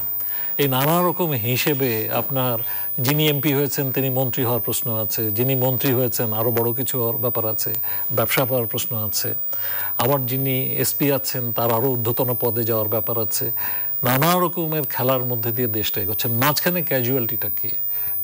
এই নানা রকম হিসেবে আপনার যিনি এমপি হয়েছেন, তিনি মন্ত্রী হওয়ার প্রশ্ন আছে, যিনি মন্ত্রী হয়েছেন আরও বড় কিছু হওয়ার ব্যাপার আছে, ব্যবসা পাওয়ার প্রশ্ন আছে। আবার যিনি এসপি আছেন, তার আরও ঊর্ধ্বতন পদে যাওয়ার ব্যাপার আছে। নানা রকমের খেলার মধ্যে দিয়ে দেশটা এগোচ্ছে। মাঝখানে ক্যাজুয়ালিটিটা কি?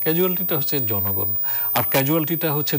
ক্যাজুয়ালিটিটা হচ্ছে জনগণ। আর ক্যাজুয়ালিটিটা হচ্ছে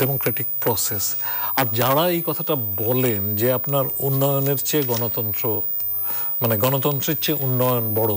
ডেমোক্রেটিক প্রসেস আর যারা এই কথাটা বলেন যে আপনার উন্নয়নের চেয়ে গণতন্ত্র মানে গণতন্ত্রের চেয়ে উন্নয়ন বড়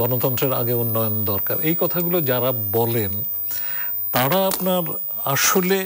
গণতন্ত্রের আগে উন্নয়ন দরকার। এই কথাগুলো যারা বলেন, তারা আপনার আসলে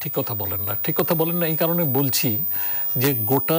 ঠিক কথা বলেন না। ঠিক কথা বলেন না এই কারণে বলছি যে গোটা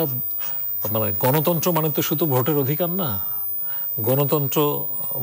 মানে গণতন্ত্র মানে তো শুধু ভোটের অধিকার না, গণতন্ত্র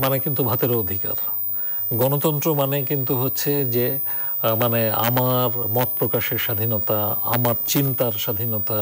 মানে কিন্তু ভাতেরও অধিকার। গণতন্ত্র মানে কিন্তু হচ্ছে যে মানে আমার মত প্রকাশের স্বাধীনতা, আমার চিন্তার স্বাধীনতা,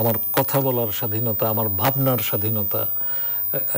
আমার কথা বলার স্বাধীনতা, আমার ভাবনার স্বাধীনতা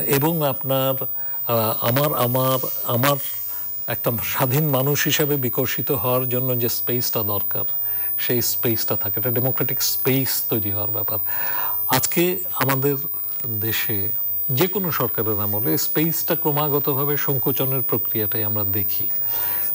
এবং আপনার আমার আমার আমার একটা স্বাধীন মানুষ হিসেবে বিকশিত হওয়ার জন্য যে স্পেসটা দরকার, সেই স্পেসটা থাকে। এটা ডেমোক্রেটিক স্পেস তৈরি হওয়ার ব্যাপার। আজকে আমাদের দেশে যে কোনো সরকারের আমলে স্পেসটা ক্রমাগতভাবে সংকোচনের প্রক্রিয়াটাই আমরা দেখি।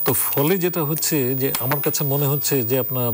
তো ফলে যেটা হচ্ছে যে, আমার কাছে মনে হচ্ছে যে আপনার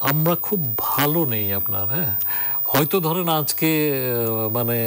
আমরা খুব ভালো নেই আপনার হ্যাঁ? হয়তো ধরেন আজকে মানে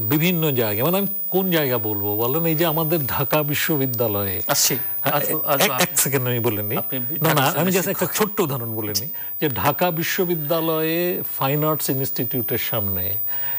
বিভিন্ন জায়গায় মানে আমি কোন জায়গা বলব বলেন? এই যে আমাদের ঢাকা বিশ্ববিদ্যালয়ে আসছি হ্যাঁ, এক- এক সেকেন্ড আমি না না আমি জাস্ট একটা ছোট্ট উদাহরণ বলে নিই যে ঢাকা বিশ্ববিদ্যালয়ে ফাইন আর্টস ইনস্টিটিউটের সামনে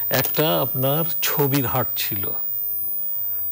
একটা আপনার ছবির হাট ছিল।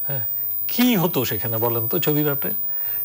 হ্যাঁ কি হতো সেখানে বলেন তো ছবির হাটে?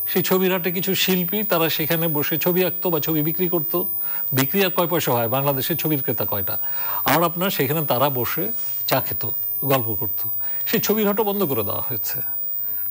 সেই ছবির হাটে কিছু শিল্পী তারা সেখানে বসে ছবি আঁকতো বা ছবি বিক্রি করতো। বিক্রি আর কয় পয়সা হয়? বাংলাদেশের ছবির ক্রেতা কয়টা? আর আপনার সেখানে তারা বসে চা খেত। গল্প করতো। সেই ছবির হাটও বন্ধ করে দেওয়া হয়েছে।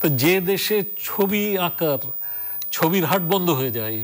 তো যে দেশে ছবি আঁকার ছবির হাট বন্ধ হয়ে যায়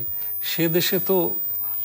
সে দেশে তো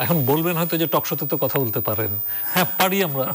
এখন বলবেন হয়তো যে টকশোতে তো কথা বলতে পারেন। হ্যাঁ পারি আমরা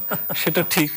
সেটা ঠিক।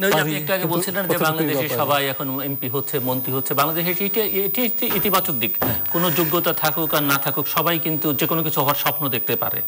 না, ওই যে আপনি একটু আগে বলছিলেন যে বাংলাদেশে সবাই এখন এমপি হচ্ছে মন্ত্রী হচ্ছে বাংলাদেশে এটি এটি একটি ইতিবাচক দিক। কোনো যোগ্যতা থাকুক আর না থাকুক সবাই কিন্তু যে কোনো কিছু হওয়ার স্বপ্ন দেখতে পারে।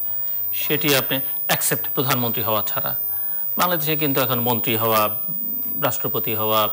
সেটি আপনি অ্যাকসেপ্ট প্রধানমন্ত্রী হওয়া ছাড়া। বাংলাদেশে কিন্তু এখন মন্ত্রী হওয়া রাষ্ট্রপতি হওয়া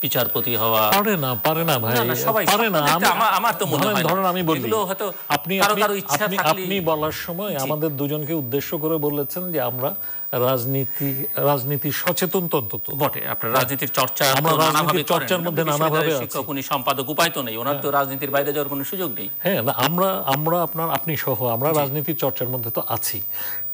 বিচারপতি হওয়া। পারে না পারে না ভাই সবাই পারে না। আমার- তো মনে হয়। ধরেন আমি বলি হয়তো আপনি আপনি- আপনি- বলার সময় আমাদের দুজনকে উদ্দেশ্য করে বলেছেন যে আমরা রাজনীতি রাজনীতি সচেতন তো বটে আপনার রাজনীতির চর্চা আমরা রাজনীতির চর্চার মধ্যে নানাভাবে শিক্ষক উনি সম্পাদক উপায় তো নেই। ওনার তো রাজনীতির বাইরে যাওয়ার কোনো সুযোগ নেই। হ্যাঁ আমরা আমরা আপনার আপনি সহ আমরা রাজনীতির চর্চার মধ্যে তো আছি।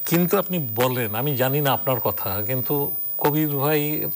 কিন্তু আপনি বলেন আমি জানি না আপনার কথা কিন্তু কবির ভাই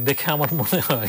দেখে আমার মনে হয়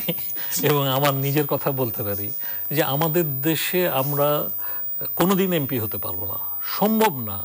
এবং আমার নিজের কথা বলতে পারি যে আমাদের দেশে আমরা কোনোদিন এমপি হতে পারব না। সম্ভব না।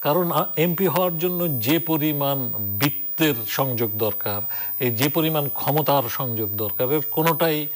কারণ এমপি হওয়ার জন্য যে পরিমাণ বৃত্তের সংযোগ দরকার এই যে পরিমাণ ক্ষমতার সংযোগ দরকার এর কোনোটাই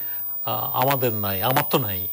আমাদের নাই আমার তো নাই।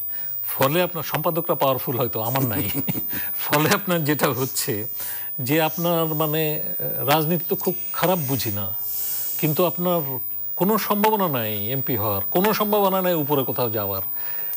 ফলে আপনার সম্পাদকরা পাওয়ারফুল হয়তো আমার নাই। ফলে আপনার যেটা হচ্ছে যে আপনার মানে রাজনীতি তো খুব খারাপ বুঝি না। কিন্তু আপনার কোনো সম্ভাবনা নাই এমপি হওয়ার কোনো সম্ভাবনা নাই উপরে কোথাও যাওয়ার।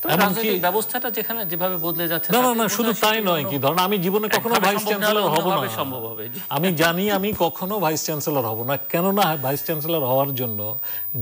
রাজনৈতিক ব্যবস্থাটা যেখানে যেভাবে বদলে যাচ্ছে না না তাতে না বোধহয় শুধু তাই নয় কি ধরেন আমি জীবনে কখনো ভাইস চ্যান্সেলর হব না। সম্ভব হবে, আমি জানি আমি কখনো ভাইস চ্যান্সেলর হব না কেননা ভাইস চ্যান্সেলর হওয়ার জন্য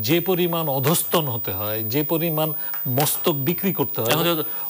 যে পরিমাণ অধস্তন হতে হয় যে পরিমাণ মস্তক বিক্রি করতে হয়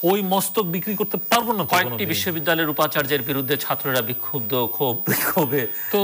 ওই মস্তক বিক্রি করতে পারব না কয়েকটি বিশ্ববিদ্যালয়ের উপাচার্যের বিরুদ্ধে ছাত্ররা বিক্ষুব্ধ ক্ষোভ বিক্ষোভে তো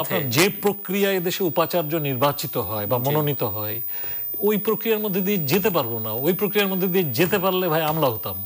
আপনার যে প্রক্রিয়ায় দেশে উপাচার্য নির্বাচিত হয় বা মনোনীত হয় ওই প্রক্রিয়ার মধ্যে দিয়ে যেতে পারব না। ওই প্রক্রিয়ার মধ্যে দিয়ে যেতে পারলে ভাই আমলা হতাম।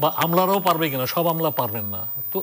বা আমলারাও পারবে কিনা সব আমলা পারবেন না। তো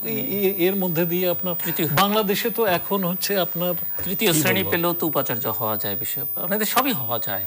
এর মধ্যে দিয়ে আপনার বাংলাদেশে তো এখন হচ্ছে আপনার তৃতীয় শ্রেণি পেলেও তো উপাচার্য হওয়া যায় বিষয় আপনাদের সবই হওয়া যায়।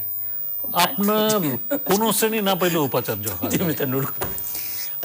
আপনার কোন শ্রেণি না পেলে উপাচার্য হয়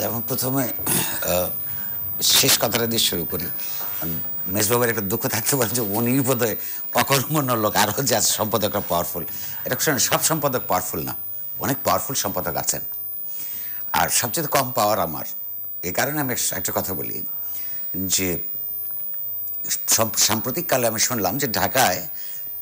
যেমন প্রথমে শেষ কথাটা দিয়ে শুরু করি। মেজবাবের একটা দুঃখ থাকতে পারে যে উনি বোধহয় অকর্মণ্য লোক আরও যে আছে সম্পাদকরা পাওয়ারফুল এটা সব সম্পাদক পাওয়ারফুল না অনেক পাওয়ারফুল সম্পাদক আছেন। আর সবচেয়ে কম পাওয়ার আমার। এই কারণে আমি একটা কথা বলি যে সম- সাম্প্রতিককালে আমি শুনলাম যে ঢাকায়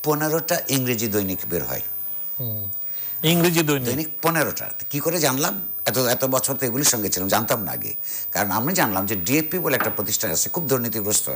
পনেরোটা ইংরেজি দৈনিক বের হয়। ইংরেজি দৈনিক পনেরোটা। কি করে জানলাম? এত এত বছর তো এগুলির সঙ্গে ছিলাম জানতাম না আগে। কারণ আমি জানলাম যে ডিএপি বলে একটা প্রতিষ্ঠান আছে খুব দুর্নীতিগ্রস্ত।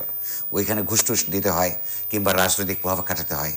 ওইখানে ঘুষ টুস দিতে হয় কিংবা রাজনৈতিক প্রভাব খাটাতে হয়।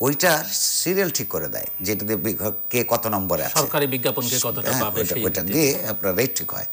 ওইটার সিরিয়াল ঠিক করে দেয় যেটা দিয়ে কে কত নম্বরে আছে। সরকারি বিজ্ঞাপনকে কতটা হ্যাঁ, পাবে ওইটা- ওইটা। দিয়ে আপনার রেট ঠিক হয়।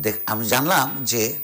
দেখ আমি জানলাম যে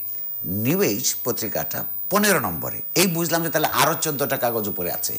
নিউ এজ পত্রিকাটা পনেরো নম্বরে। এই বুঝলাম যে তাহলে আরও চোদ্দটা কাগজ উপরে আছে।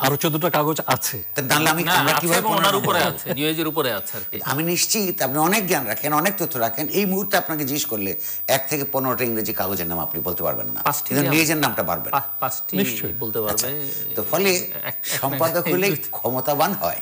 আরও চোদ্দটা কাগজ আছে। জানলে আমি আমরা কীভাবে ওনার উপরে আছে নিউজের উপরে আছে আর কি। আমি নিশ্চিত আপনি অনেক জ্ঞান রাখেন অনেক তথ্য রাখেন। এই মুহূর্তে আপনাকে জিজ্ঞেস করলে এক থেকে পনেরোটা ইংরেজি কাগজের নাম আপনি বলতে পারবেন না। কিন্তু নিজের নামটা পারবেন। পাঁচটি বলতে পারবে। তো ফলে সম্পাদক হলে ক্ষমতাবান হয়।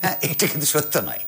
হ্যাঁ এটা কিন্তু সত্য নয়।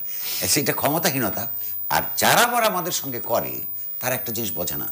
সেটা ক্ষমতাহীনতা। আর যারা আবার আমাদের সঙ্গে করে তারা একটা জিনিস বোঝে না।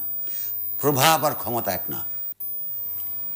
প্রভাব আর ক্ষমতা এক না।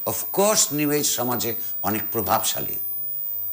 অফকোর্স নিউজ সমাজে অনেক প্রভাবশালী।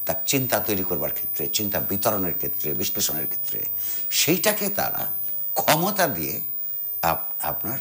তার চিন্তা তৈরি করবার ক্ষেত্রে, চিন্তা বিতরণের ক্ষেত্রে, বিশ্লেষণের ক্ষেত্রে, সেইটাকে তারা ক্ষমতা দিয়ে আপ- আপনার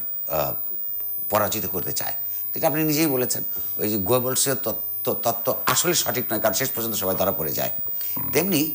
পরাজিত করতে চায়। যেটা আপনি নিজেই বলেছেন, ওই যে গোয়েবলসের তত্ত্ব তত্ত্ব আসলে সঠিক নয়, কারণ শেষ পর্যন্ত সবাই ধরা পড়ে যায়। তেমনি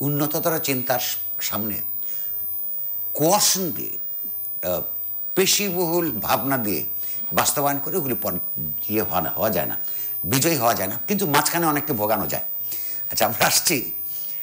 উন্নততর চিন্তার সামনে কোয়াশন দিয়ে পেশিবহুল ভাবনা দিয়ে বাস্তবায়ন করে ওগুলি ইয়ে হওয়া যায় না বিজয়ী হওয়া যায় না কিন্তু মাঝখানে অনেককে ভোগানো যায়। আচ্ছা আমরা আসছি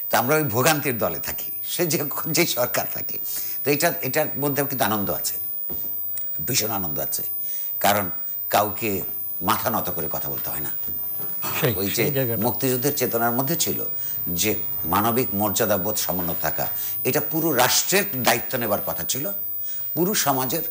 তো আমরা ওই ভোগান্তির দলে থাকি সে যে যে সরকার থাকে তো এটা এটার মধ্যেও কিন্তু আনন্দ আছে ভীষণ আনন্দ আছে কারণ কাউকে মাথা নত করে কথা বলতে হয় না। ওই যে মুক্তিযুদ্ধের চেতনার মধ্যে ছিল যে মানবিক মর্যাদাবোধ সমুন্নত থাকা এটা পুরো রাষ্ট্রের দায়িত্ব নেবার কথা ছিল পুরো সমাজের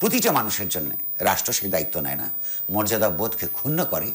প্রতিটা মানুষের জন্য রাষ্ট্র সেই দায়িত্ব নেয় না। মর্যাদা বোধকে ক্ষুণ্ণ করে,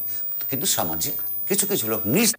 কিন্তু সমাজে কিছু কিছু লোক নিজ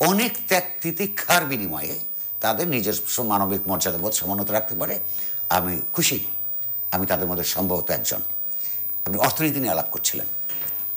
অনেক ত্যাগ তিতিক্ষার বিনিময়ে তাদের নিজস্ব মানবিক মর্যাদাবোধ সমুন্নত রাখতে পারে। আমি খুশি, আমি তাদের মধ্যে সম্ভবত একজন। আপনি অর্থনীতি নিয়ে আলাপ করছিলেন।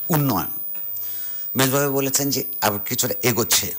উন্নয়ন। মেজবাবু বলেছেন যে, আবার কিছুটা এগোচ্ছে।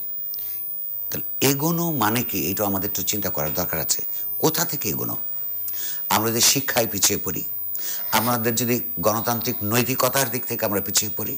তাহলে এগোনো মানে কি? এটা আমাদের একটু চিন্তা করার দরকার আছে। কোথা থেকে এগোনো? আমরা যদি শিক্ষায় পিছিয়ে পড়ি আমাদের যদি গণতান্ত্রিক নৈতিকতার দিক থেকে আমরা পিছিয়ে পড়ি,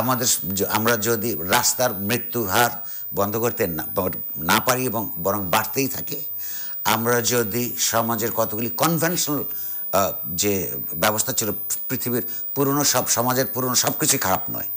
আমাদের আমরা যদি রাস্তার মৃত্যুর হার বন্ধ করতে না পারি এবং বরং বাড়তেই থাকে, আমরা যদি সমাজের কতগুলি কনভেনশনাল যে ব্যবস্থা ছিল পৃথিবীর পুরনো সব, সমাজের পুরনো সব কিছুই খারাপ নয়।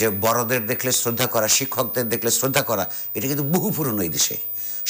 যে বড়দের দেখলে শ্রদ্ধা করা, শিক্ষকদের দেখলে শ্রদ্ধা করা, এটা কিন্তু বহু পুরনো এই দেশে।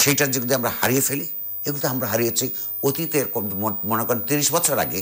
সেইটার যদি আমরা হারিয়ে ফেলি, এগুলো আমরা হারিয়েছি অতীতের মনে করেন তিরিশ বছর আগে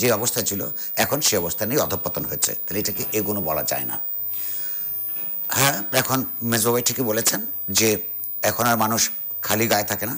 যে অবস্থা ছিল, এখন সে অবস্থা নিয়ে অধপতন হয়েছে। তাহলে এটাকে এগুলো বলা যায় না। হ্যাঁ এখন মেজবাবাই ঠিকই বলেছেন যে এখন আর মানুষ খালি গায়ে থাকে না,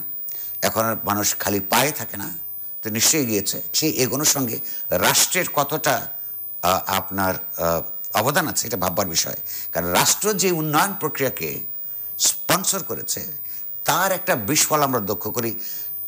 এখন আর মানুষ খালি পায়ে থাকে না, তো নিশ্চয়ই গিয়েছে। সেই এগোনোর সঙ্গে রাষ্ট্রের কতটা আপনার অবদান আছে এটা ভাববার বিষয়। কারণ রাষ্ট্র যে উন্নয়ন প্রক্রিয়াকে স্পন্সর করেছে, তার একটা বিস্ফল আমরা দক্ষ করি।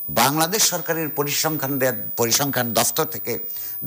বাংলাদেশ সরকারের পরিসংখ্যান পরিসংখ্যান দফতর থেকে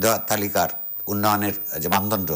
দেওয়া তালিকার উন্নয়নের যে মানদণ্ড,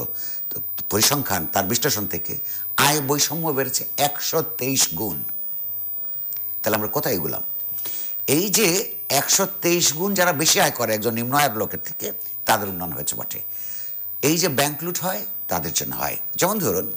পরিসংখ্যান, তার বিশ্লেষণ থেকে আয় বৈষম্য বেড়েছে একশো তেইশ গুণ। তাহলে আমরা কোথায় এগুলাম? এই যে একশো তেইশ গুণ যারা বেশি আয় করে একজন নিম্ন আয়ের লোকের থেকে, তাদের উন্নয়ন হয়েছে বটে। এই যে ব্যাংক লুট হয়, তাদের জন্য হয়। যেমন ধরুন,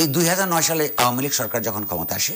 এই দুই সালে আওয়ামী লীগ সরকার যখন ক্ষমতা আসে,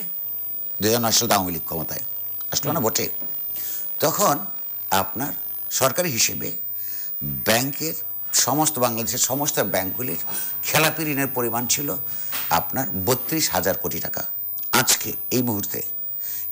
দুই সালে আওয়ামী লীগ ক্ষমতায় আসলো না বটে তখন আপনার সরকারি হিসেবে ব্যাংকের সমস্ত, বাংলাদেশের সমস্ত ব্যাংকগুলির খেলাপি ঋণের পরিমাণ ছিল আপনার বত্রিশ হাজার কোটি টাকা। আজকে, এই মুহূর্তে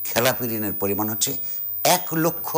খেলাপি ঋণের পরিমাণ হচ্ছে এক লক্ষ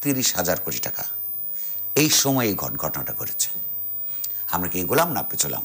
তিরিশ হাজার কোটি টাকা। এই সময়ে এই ঘট- ঘটনাটা ঘটেছে। আমরা কি এগোলাম না পেছলাম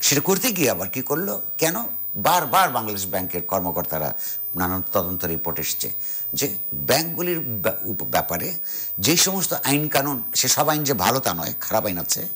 সেটা করতে গিয়ে আবার কি করল? কেন? বারবার বাংলাদেশ ব্যাংকের কর্মকর্তারা নানান তদন্ত রিপোর্ট এসছে। যে ব্যাংকগুলির ব্যা- ব্যাপারে যে সমস্ত আইন কানুন, সে সব আইন যে ভালো তা নয়, খারাপ আইন আছে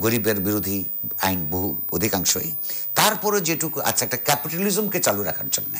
গরিবের বিরোধী আইন বহু, অধিকাংশই তারপরে যেটুকু আছে, একটা ক্যাপিটালিজমকে চালু রাখার জন্যে,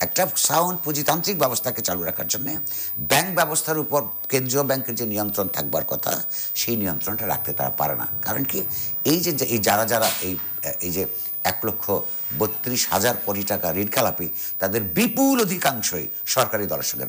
একটা সাউন্ড পুঁজিতান্ত্রিক ব্যবস্থাকে চালু রাখার জন্য, ব্যাংক ব্যবস্থার উপর কেন্দ্রীয় ব্যাংকের যে নিয়ন্ত্রণ থাকবার কথা, সেই নিয়ন্ত্রণটা রাখতে তারা পারে না। কারণ কি, এই যে- এই যারা যারা এই এই যে এক লক্ষ বত্রিশ হাজার কোটি টাকা ঋণ খেলাপি তাদের বিপুল অধিকাংশই সরকারি দলের সঙ্গে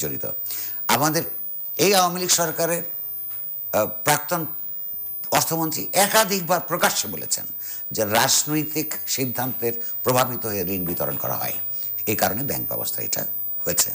জড়িত। আমাদের এই আওয়ামী লীগ সরকারের প্রাক্তন অর্থমন্ত্রী একাধিকবার প্রকাশ্যে বলেছেন যে রাজনৈতিক সিদ্ধান্তের প্রভাবিত হয়ে ঋণ বিতরণ করা হয়। এই কারণে ব্যাংক ব্যবস্থা এটা হয়েছে।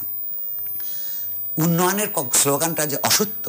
উন্নয়নের স্লোগানটা যে অসত্য,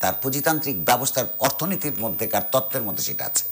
তার পুঁজিতান্ত্রিক ব্যবস্থার অর্থনীতির মধ্যেকার তত্ত্বের মধ্যে সেটা আছে।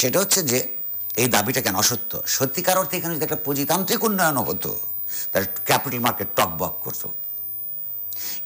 সেটা হচ্ছে যে এই দাবিটা কেন অসত্য? সত্যিকার অর্থে এখানে যদি একটা পুঁজিতান্ত্রিক উন্নয়ন হতো, তাহলে ক্যাপিটাল মার্কেট টক বক করতো।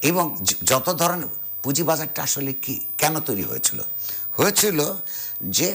এবং যত ধরনের পুঁজি বাজারটা আসলে কি, কেন তৈরি হয়েছিল? হয়েছিল যে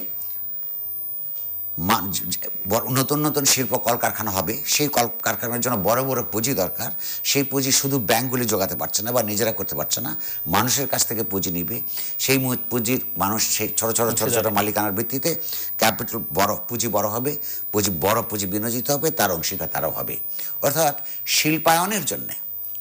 নতুন নতুন শিল্প কলকারখানা হবে। সেই কলকারখানার জন্য বড় বড় পুঁজি দরকার। সেই পুঁজি শুধু ব্যাংকগুলি জোগাতে পারছে না বা নিজেরা করতে পারছে না। মানুষের কাছ থেকে পুঁজি নিবে। সেই পুঁজির মানুষ সেই ছোটো ছোটো ছোটো ছোটো মালিকানার ভিত্তিতে ক্যাপিটাল বড় পুঁজি বড় হবে। পুঁজি বড় পুঁজি বিনোজিত হবে। তার অংশীদার তারাও হবে। অর্থাৎ শিল্পায়নের জন্যে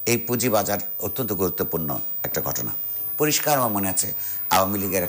এই পুঁজি বাজার অত্যন্ত গুরুত্বপূর্ণ একটা ঘটনা। পরিষ্কার আমার মনে আছে আওয়ামী লীগের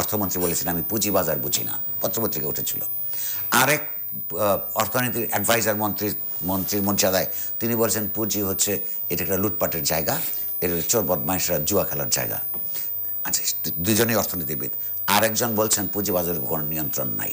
অর্থমন্ত্রী বলেছেন আমি পুঁজি বাজার বুঝি না। পত্রপত্রিকা উঠেছিল। আরেক অর্থনীতির অ্যাডভাইজার মন্ত্রী মন্ত্রীর মর্যাদায় তিনি বলছেন পুঁজি হচ্ছে এটা একটা লুটপাটের জায়গা এটা চোর বদমাইশরা জুয়া খেলার জায়গা। আচ্ছা দুজনেই অর্থনীতিবিদ। আরেকজন বলছেন পুঁজি বাজারের কোনো নিয়ন্ত্রণ নাই।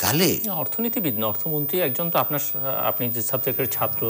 তাহলে অর্থনীতিবিদ না অর্থমন্ত্রী একজন তো আপনার আপনি যে সাবজেক্টের ছাত্র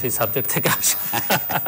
সেই সাবজেক্ট থেকে আসে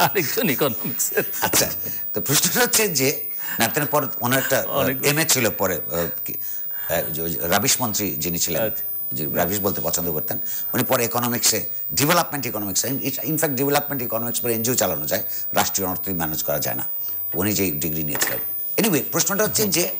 আরেকজন ইকোনমিক্সের আচ্ছা তো প্রশ্নটা হচ্ছে যে না তার পরে ওনার একটা অনেক- এম ছিল পরে রাবিশ মন্ত্রী যিনি ছিলেন আচ্ছা। যে রাবিশ বলতে পছন্দ করতেন উনি পরে ইকোনমিক্সে development economics in fact development economics পরে এনজিও চালানো যায় রাষ্ট্রীয় অর্থনীতি ম্যানেজ করা যায় না। উনি যে ডিগ্রি নিয়েছিলেন। এনিওয়ে প্রশ্নটা হচ্ছে যে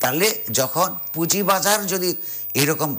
তাহলে যখন পুঁজিবাজার যদি এরকম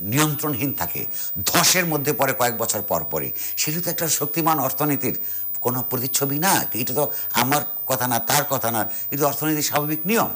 নিয়ন্ত্রণহীন থাকে ধসের মধ্যে পরে কয়েক বছর পর পরই সেটা তো একটা শক্তিমান অর্থনীতির কোনো প্রতিচ্ছবি না, এটা তো আমার কথা না, তার কথা না, এটা অর্থনীতির স্বাভাবিক নিয়ম।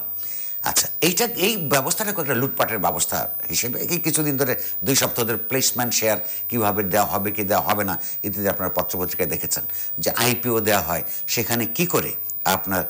আচ্ছা এইটা, এই ব্যবস্থাটা একটা লুটপাটের ব্যবস্থা হিসেবে, এই কিছুদিন ধরে দুই সপ্তাহ ধরে প্লেসমেন্ট শেয়ার কীভাবে দেওয়া হবে, কি দেওয়া হবে না, ইত্যাদি আপনারা পত্রপত্রিকায় দেখেছেন, যে আইপিও দেওয়া হয়, সেখানে কি করে আপনার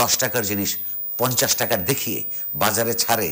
দশ টাকার জিনিস পঞ্চাশ টাকা দেখিয়ে বাজারে ছাড়ে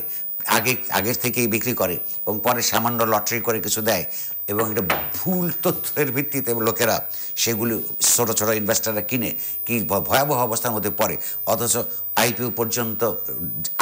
আগে, আগের থেকেই বিক্রি করে এবং পরে সামান্য লটারি করে কিছু দেয় এবং এটা ভুল তথ্যের ভিত্তিতে লোকেরা সেগুলি ছোটো ছোটো ইনভেস্টাররা কিনে কি ভয়াবহ অবস্থার মধ্যে পড়ে। অথচ আইপিও পর্যন্ত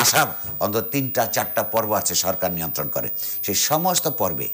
আসার অন্তত তিনটা, চারটা পর্ব আছে সরকার নিয়ন্ত্রণ করে। সেই সমস্ত পর্বে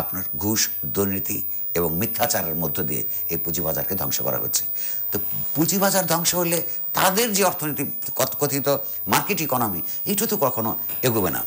আপনার ঘুষ, দুর্নীতি এবং মিথ্যাচারের মধ্য দিয়ে এই পুঁজিবাজারকে ধ্বংস করা হচ্ছে। তো পুঁজিবাজার ধ্বংস হলে তাদের যে অর্থনীতি, কথ- কথিত মার্কেট ইকোনমি এটা তো কখনো এগোবে না।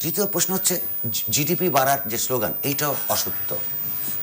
তৃতীয় প্রশ্ন হচ্ছে জিডিপি বাড়ার যে স্লোগান, এইটাও অসত্য।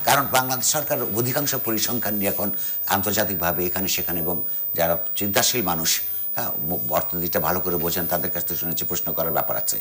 কারণ বাংলাদেশ সরকার অধিকাংশ পরিসংখ্যান নিয়ে এখন আন্তর্জাতিকভাবে এখানে, সেখানে এবং যারা চিন্তাশীল মানুষ হ্যাঁ অর্থনীতিটা ভালো করে বোঝেন, তাদের কাছ থেকে শুনেছি প্রশ্ন করার ব্যাপার আছে।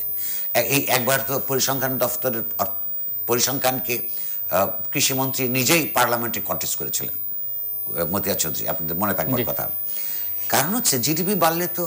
এই একবার তো পরিসংখ্যান দফতরের পরিসংখ্যানকে কৃষিমন্ত্রী নিজেই পার্লামেন্টে কন্টেস্ট করেছিলেন। মতিয়া চৌধুরী আপনাদের মনে থাকবার। কথা। কারণ হচ্ছে জিডিপি বাড়লে তো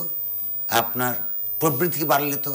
আপনার প্রবৃদ্ধি বাড়লে তো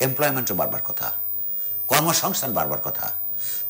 এমপ্লয়মেন্টও বাড়বার কথা কর্মসংস্থান বাড়বার কথা।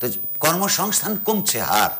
তো কর্মসংস্থান কমছে হার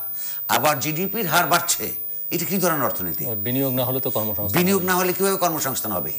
আবার জিডিপির হার বাড়ছে। এটা কি ধরনের অর্থনীতি? বিনিয়োগ না হলে তো কর্মসংস্থান বিনিয়োগ না হলে কীভাবে কর্মসংস্থান হবে?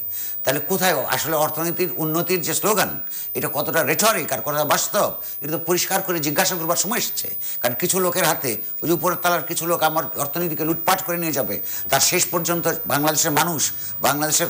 তাহলে কোথায় আসলে অর্থনীতির উন্নতির যে স্লোগান এটা কতটা রেটরিক আর কতটা বাস্তব এটা তো পরিষ্কার করে জিজ্ঞাসা করবার সময় এসছে। কারণ কিছু লোকের হাতে ওই যে উপরের তালার কিছু লোক আমার অর্থনীতিকে লুটপাট করে নিয়ে যাবে তার শেষ পর্যন্ত বাংলাদেশের মানুষ বাংলাদেশের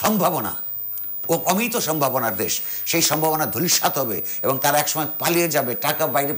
সম্ভাবনা অমিত সম্ভাবনার দেশ। সেই সম্ভাবনা ধূলিসাৎ হবে এবং তারা একসময় পালিয়ে যাবে টাকা বাইরে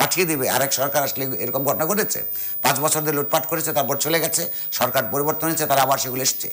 পাঠিয়ে দেবে। আর এক সরকার আসলে এরকম ঘটনা ঘটেছে। পাঁচ বছর ধরে লুটপাট করেছে তারপর চলে গেছে সরকার পরিবর্তন হয়েছে তারা আবার সেগুলো এসছে।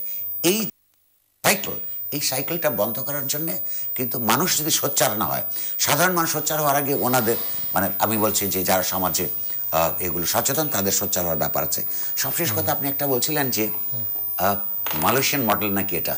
এই সাইকেল এই সাইকেলটা বন্ধ করার জন্যে কিন্তু মানুষ যদি সোচ্চার না হয় সাধারণ মানুষ সোচ্চার হওয়ার আগে ওনাদের মানে আমি বলছি যে যারা সমাজে এগুলো সচেতন তাদের সোচ্চার হওয়ার ব্যাপার আছে। সবশেষ কথা আপনি একটা বলছিলেন যে মালয়েশিয়ান মডেল নাকি এটা?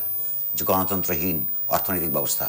যে গণতন্ত্রহীন অর্থনৈতিক ব্যবস্থা।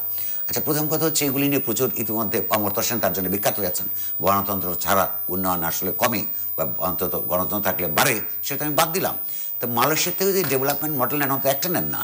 আচ্ছা প্রথম কথা হচ্ছে এগুলি নিয়ে প্রচুর ইতিমধ্যে অমর্ত্য সেন তার জন্য বিখ্যাত হয়েছেন গণতন্ত্র ছাড়া উন্নয়ন আসলে কমে বা অন্তত গণতন্ত্র থাকলে বাড়ে, সেটা আমি বাদ দিলাম। তো মালয়েশিয়ার থেকে যদি ডেভেলপমেন্ট মডেল নেন অন্তত একটা নেন না,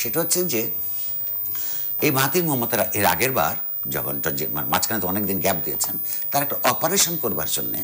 সেটা হচ্ছে যে এই মাহাতির মোহাম্মতেরা এর আগের বার যখন যে মাঝখানে তো অনেকদিন গ্যাপ দিয়েছেন, তার একটা অপারেশন করবার জন্যে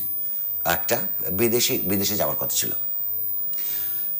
একটা বিদেশি, বিদেশে যাওয়ার কথা ছিল।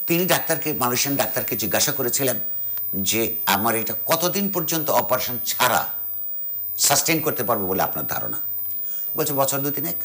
তিনি ডাক্তারকে, মালয়েশিয়ান ডাক্তারকে জিজ্ঞাসা করেছিলেন যে আমার এটা কতদিন পর্যন্ত অপারেশন ছাড়া সাস্টেন করতে পারব বলে আপনার ধারণা? বলছে, বছর দু তিনেক।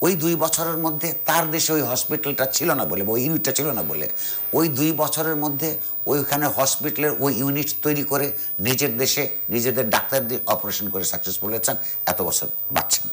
ওই দুই বছরের মধ্যে তার দেশে ওই হসপিটালটা ছিল না বলে ওই ইউনিটটা ছিল না বলে, ওই দুই বছরের মধ্যে ওইখানে হসপিটালের ওই ইউনিট তৈরি করে নিজের দেশে নিজেদের ডাক্তার দিয়ে অপারেশন করে সাকসেসফুল হয়েছেন, এত বছর বাঁচছেন।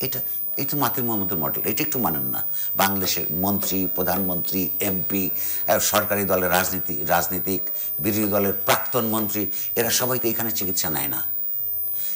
এটা এই তো মাতির মডেল এটা একটু মানেন না। বাংলাদেশের মন্ত্রী, প্রধানমন্ত্রী এমপি সরকারি দলের রাজনীতি, রাজনীতিক, বিরোধী দলের প্রাক্তন মন্ত্রী, এরা সবাই তো এখানে চিকিৎসা নেয় না।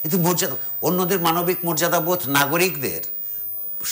কিন্তু মর্যাদা, অন্যদের মানবিক মর্যাদাবোধ নাগরিকদের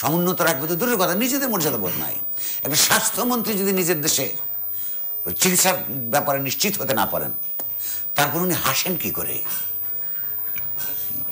সমুন্নত রাখবে তো দূরের কথা, নিজেদের মর্যাদাবোধ নাই। একটা স্বাস্থ্যমন্ত্রী যদি নিজের দেশে চিকিৎসার ব্যাপারে নিশ্চিত হতে না পারেন, তারপর উনি হাসেন কি করে?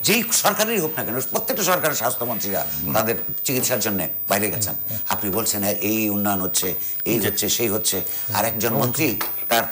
যেই সরকারেরই হোক না কেন প্রত্যেকটা সরকারের স্বাস্থ্যমন্ত্রীরা তাদের চিকিৎসার জন্য বাইরে গেছেন। আপনি বলছেন হ্যাঁ, এই উন্নয়ন হচ্ছে এই হচ্ছে সেই হচ্ছে। আর একজন মন্ত্রী তার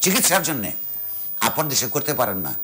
চিকিৎসার জন্যে আপন দেশে করতে পারেন না।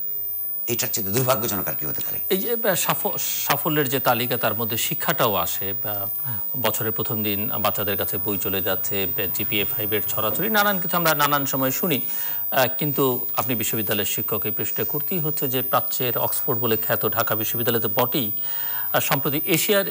এটার চেয়ে দুর্ভাগ্যজনক আর কি হতে পারে। এই যে সাফ- সাফল্যের যে তালিকা, তার মধ্যে শিক্ষাটাও আসে বছরের প্রথম দিন বাচ্চাদের কাছে বই চলে যাচ্ছে জিপিএ ফাইভের ছড়াছড়ি, নানান কিছু আমরা নানান সময় শুনি। কিন্তু আপনি বিশ্ববিদ্যালয়ের শিক্ষক এই পৃষ্ঠে করতেই হচ্ছে যে প্রাচ্যের অক্সফোর্ড বলে খ্যাত, ঢাকা বিশ্ববিদ্যালয় তো বটেই। সম্প্রতি এশিয়ার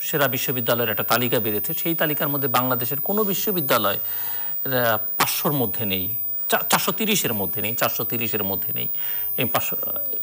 সেরা বিশ্ববিদ্যালয়ের একটা তালিকা বেরিয়েছে সেই তালিকার মধ্যে বাংলাদেশের কোনো বিশ্ববিদ্যালয় পাঁচশোর মধ্যে নেই। চারশো তিরিশের মধ্যে নেই চারশো তিরিশের মধ্যে নেই। পাঁচশো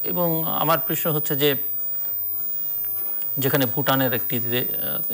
এবং আমার প্রশ্ন হচ্ছে যে যেখানে ভুটানের একটি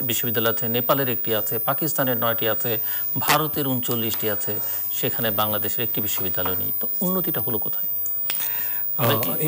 বিশ্ববিদ্যালয় আছে নেপালের একটি আছে পাকিস্তানের নয়টি আছে ভারতের উনচল্লিশটি আছে সেখানে বাংলাদেশের একটি বিশ্ববিদ্যালয় নেই। তো উন্নতিটা হলো কোথায়?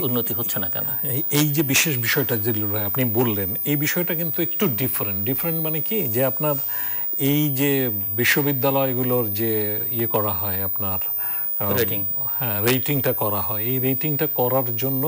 উন্নতি হচ্ছে না কেন? এই- যে বিশেষ বিষয়টা যে আপনি বললেন এই বিষয়টা কিন্তু একটু ডিফারেন্ট ডিফারেন্ট মানে কি? যে আপনার এই যে বিশ্ববিদ্যালয়গুলোর যে ইয়ে করা হয় আপনার আহ, Rating. হ্যাঁ রেটিংটা করা হয়। এই রেটিংটা করার জন্য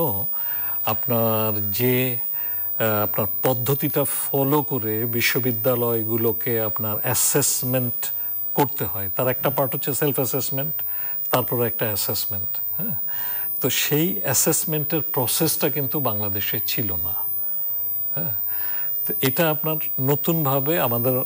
আপনার যে আপনার পদ্ধতিটা ফলো করে বিশ্ববিদ্যালয়গুলোকে আপনার অ্যাসেসমেন্ট করতে হয়। তার একটা পার্ট হচ্ছে সেলফ অ্যাসেসমেন্ট তারপরে একটা অ্যাসেসমেন্ট হ্যাঁ? তো সেই অ্যাসেসমেন্টের প্রসেসটা কিন্তু বাংলাদেশে ছিল না হ্যাঁ? তো এটা আপনার নতুনভাবে আমাদের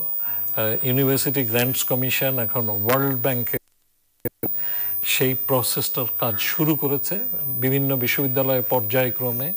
ইউনিভার্সিটি গ্র্যান্টস কমিশন এখন ওয়ার্ল্ড ব্যাংকে সেই প্রসেসটার কাজ শুরু করেছে বিভিন্ন বিশ্ববিদ্যালয় পর্যায়ক্রমে।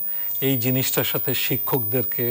এই জিনিসটার সাথে শিক্ষকদেরকে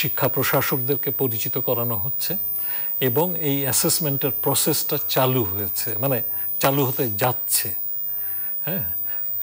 শিক্ষা প্রশাসকদেরকে পরিচিত করানো হচ্ছে এবং এই অ্যাসেসমেন্টের প্রসেসটা চালু হয়েছে মানে চালু হতে যাচ্ছে। হ্যাঁ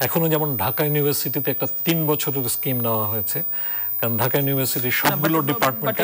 এখনও যেমন ঢাকা ইউনিভার্সিটিতে একটা তিন বছরের স্কিম নেওয়া হয়েছে কারণ ঢাকা ইউনিভার্সিটির সবগুলো ডিপার্টমেন্ট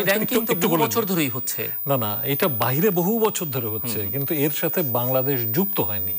বছর ধরেই হচ্ছে। না না এটা বাইরে বহু বছর ধরে হচ্ছে কিন্তু এর সাথে বাংলাদেশ যুক্ত হয়নি।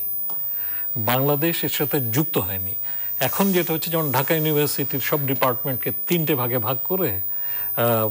বাংলাদেশ এর সাথে যুক্ত হয়নি। এখন যেটা হচ্ছে, যেমন ঢাকা ইউনিভার্সিটির সব ডিপার্টমেন্টকে তিনটে ভাগে ভাগ করে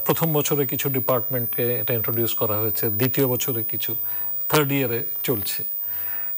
প্রথম বছরে কিছু ডিপার্টমেন্টকে এটা ইন্ট্রোডিউস করা হয়েছে, দ্বিতীয় বছরে কিছু থার্ড ইয়ারে চলছে।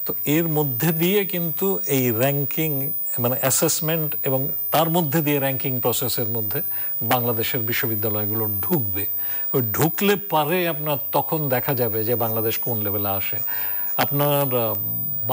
তো এর মধ্যে দিয়ে কিন্তু এই র্যাঙ্কিং মানে অ্যাসেসমেন্ট এবং তার মধ্যে দিয়ে র্যাঙ্কিং প্রসেসের মধ্যে বাংলাদেশের বিশ্ববিদ্যালয়গুলো ঢুকবে। ওই ঢুকলে পারে আপনার তখন দেখা যাবে যে বাংলাদেশ কোন লেভেলে আসে। আপনার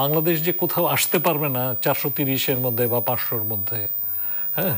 বাংলাদেশ যে কোথাও আসতে পারবে না চারশো তিরিশের মধ্যে বা পাঁচশোর মধ্যে হ্যাঁ?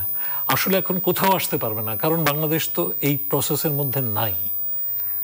আসলে এখন কোথাও আসতে পারবে না, কারণ বাংলাদেশ তো এই প্রসেসের মধ্যে নাই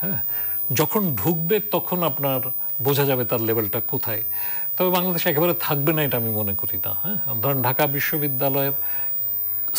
হ্যাঁ? যখন ঢুকবে তখন আপনার বোঝা যাবে তার লেভেলটা কোথায়। তবে বাংলাদেশ একেবারে থাকবে না, এটা আমি মনে করি না হ্যাঁ? ধরেন ঢাকা বিশ্ববিদ্যালয়ের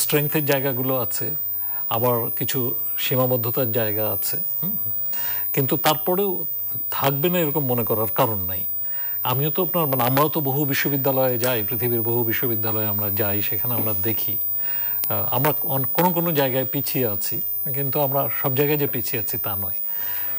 স্ট্রেংথের জায়গাগুলো আছে, আবার কিছু সীমাবদ্ধতার জায়গা আছে। কিন্তু তারপরেও থাকবে না এরকম মনে করার কারণ নাই। আমিও তো আপনার মানে আমরাও তো বহু বিশ্ববিদ্যালয়ে যাই, পৃথিবীর বহু বিশ্ববিদ্যালয়ে আমরা যাই, সেখানে আমরা দেখি। আমরা কোনো কোনো জায়গায় পিছিয়ে আছি, কিন্তু আমরা সব জায়গায় যে পিছিয়ে আছি তা নয়।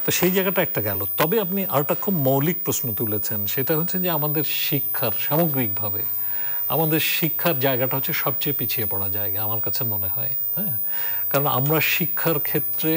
তো সেই জায়গাটা একটা গেল। তবে আপনি আরেকটা খুব মৌলিক প্রশ্ন তুলেছেন, সেটা হচ্ছে যে আমাদের শিক্ষার সামগ্রিকভাবে, আমাদের শিক্ষার জায়গাটা হচ্ছে সবচেয়ে পিছিয়ে পড়া জায়গা, আমার কাছে মনে হয় হ্যাঁ? কারণ আমরা শিক্ষার ক্ষেত্রে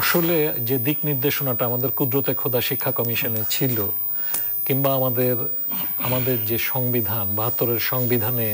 আসলে যে দিক নির্দেশনাটা আমাদের কুদরতে খোদা শিক্ষা কমিশনে ছিল, কিংবা আমাদের আমাদের যে সংবিধান, বাহাত্তরের সংবিধানে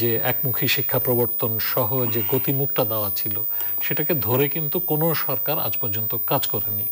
যে একমুখী শিক্ষা প্রবর্তন সহ যে গতিমুখটা দেওয়া ছিল, সেটাকে ধরে কিন্তু কোনো সরকার আজ পর্যন্ত কাজ করেনি।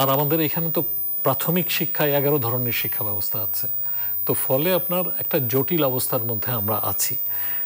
আর আমাদের এখানে তো প্রাথমিক শিক্ষায় এগারো ধরনের শিক্ষা ব্যবস্থা আছে। তো ফলে আপনার একটা জটিল অবস্থার মধ্যে আমরা আছি।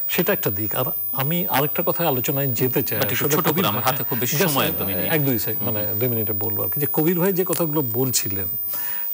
সেটা একটা দিক। আর আমি আরেকটা কথা আলোচনায় যেতে চাই ছোট করে, আমার হাতে খুব বেশি সময় একদমই নেই। এক দুই সেকেন্ড মানে দুই মিনিটে বলব আর কি। যে কবির ভাই যে কথাগুলো বলছিলেন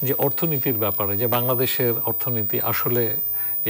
যে অর্থনীতির ব্যাপারে যে বাংলাদেশের অর্থনীতি আসলে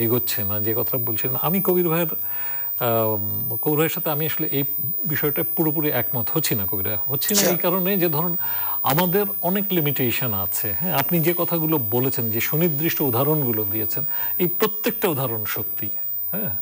এগোচ্ছে না যে কথা বলছিলেন আমি কবির ভাইয়ের আহ, কবির ভাইয়ের সাথে আমি আসলে এই বিষয়টা পুরোপুরি একমত। হচ্ছি না কবির ভাই হচ্ছি না এই কারণে যে ধরুন আমাদের অনেক লিমিটেশন আছে। হ্যাঁ আপনি যে কথাগুলো বলেছেন যে সুনির্দিষ্ট উদাহরণগুলো দিয়েছেন এই প্রত্যেকটা উদাহরণ সত্যি। হ্যাঁ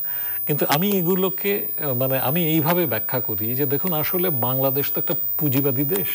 কিন্তু আমি এগুলোকে মানে আমি এইভাবে ব্যাখ্যা করি যে দেখুন, আসলে বাংলাদেশ তো একটা পুঁজিবাদী দেশ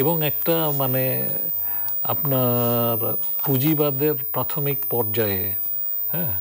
এবং একটা মানে আপনার পুঁজিবাদের প্রাথমিক পর্যায়ে হ্যাঁ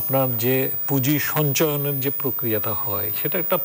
আপনার যে পুঁজি সঞ্চয়নের যে প্রক্রিয়াটা হয়, সেটা একটা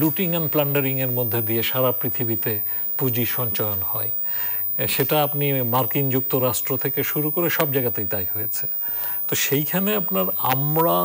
লুটিং অ্যান্ড প্লান্ডারিং এর মধ্যে দিয়ে সারা পৃথিবীতে পুঁজি সঞ্চয়ন হয়। সেটা আপনি মার্কিন যুক্তরাষ্ট্র থেকে শুরু করে সব জায়গাতেই তাই হয়েছে। তো সেইখানে আপনার আমরা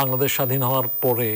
বাংলাদেশ স্বাধীন হওয়ার পরে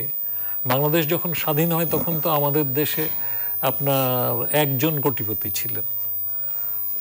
বাংলাদেশ যখন স্বাধীন হয় তখন তো আমাদের দেশে আপনার একজন কোটিপতি ছিলেন।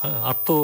হ্যাঁ, আর তো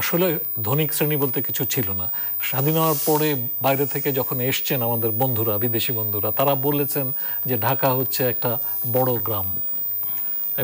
আসলে ধনিক শ্রেণি বলতে কিছু ছিল না। স্বাধীন হওয়ার পরে বাইরে থেকে যখন এসছেন আমাদের বন্ধুরা বিদেশি বন্ধুরা তারা বলেছেন যে ঢাকা হচ্ছে একটা বড় গ্রাম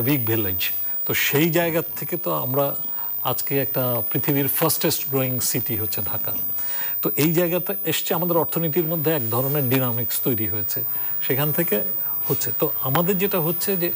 বিগ ভিলেজ তো সেই জায়গা থেকে তো আমরা আজকে একটা পৃথিবীর ফার্স্টেস্ট গ্রোয়িং সিটি হচ্ছে ঢাকা। তো এই জায়গাতে এসছে আমাদের অর্থনীতির মধ্যে এক ধরনের ডিনামিক্স তৈরি হয়েছে। সেখান থেকে হচ্ছে। তো আমাদের যেটা হচ্ছে যে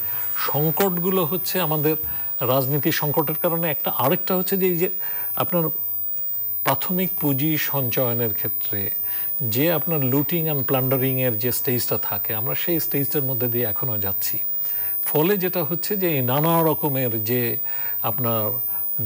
সংকটগুলো হচ্ছে আমাদের রাজনীতির সংকটের কারণে একটা আরেকটা হচ্ছে যে এই যে আপনার প্রাথমিক পুঁজি সঞ্চয়নের ক্ষেত্রে যে আপনার লুটিং অ্যান্ড প্লান্ডারিংয়ের যে স্টেজটা থাকে, আমরা সেই স্টেজটার মধ্যে দিয়ে এখনও যাচ্ছি। ফলে যেটা হচ্ছে যে নানা রকমের যে আপনার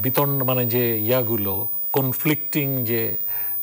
বিতরণ মানে যে ইয়াগুলো কনফ্লিক্টিং যে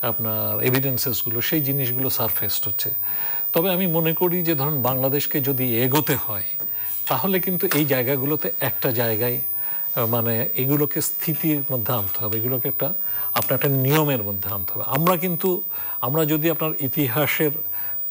আপনার এভিডেন্সেসগুলো সেই জিনিসগুলো সারফেসড হচ্ছে। তবে আমি মনে করি যে ধরুন বাংলাদেশকে যদি এগোতে হয়, তাহলে কিন্তু এই জায়গাগুলোতে একটা জায়গায় মানে এগুলোকে স্থিতির মধ্যে আনতে হবে, এগুলোকে একটা, আপনার একটা নিয়মের মধ্যে আনতে হবে। আমরা কিন্তু, আমরা যদি আপনার ইতিহাসের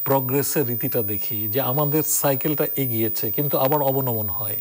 প্রগ্রেসের রীতিটা দেখি, যে আমাদের সাইকেলটা এগিয়েছে, কিন্তু আবার অবনমন হয়,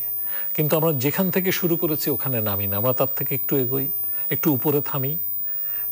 কিন্তু আমরা যেখান থেকে শুরু করেছি ওখানে নামি না, আমরা তার থেকে একটু এগোই, একটু উপরে থামি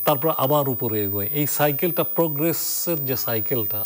তারপর আবার উপরে এগোয়। এই সাইকেলটা, প্রোগ্রেসের যে সাইকেলটা,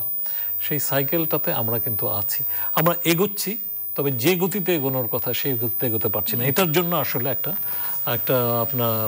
সেই সাইকেলটাতে আমরা কিন্তু আছি। আমরা এগোচ্ছি, তবে যে গতিতে এগোনোর কথা সেই গতিতে এগোতে পারছি না। এটার জন্য আসলে একটা একটা আপনার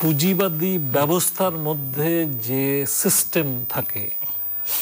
পুঁজিবাদী ব্যবস্থার মধ্যে যে সিস্টেম থাকে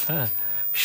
হ্যাঁ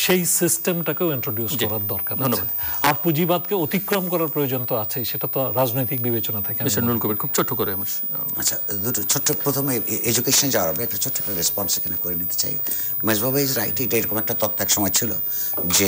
সেই সিস্টেমটাকেও ইন্ট্রোডিউস করার দরকার ধন্যবাদ। আর পুঁজিবাদকে অতিক্রম করার প্রয়োজন তো আছেই সেটা তো রাজনৈতিক বিবেচনা থেকে খুব ছোট্ট করে আচ্ছা দুটো ছোট্ট প্রথমে এডুকেশনে যাওয়ার আগে একটা ছোট্ট একটা রেসপন্স এখানে করে নিতে চাই। মেজবাবা ইজ রাইট এটা এরকম একটা তত্ত্ব এক সময় ছিল যে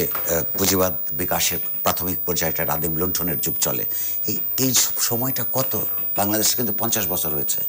পুঁজিবাদ বিকাশের প্রাথমিক পর্যায়টা আদিম লুণ্ঠনের যুগ চলে। এই এই সময়টা কত? বাংলাদেশে কিন্তু পঞ্চাশ বছর হয়েছে।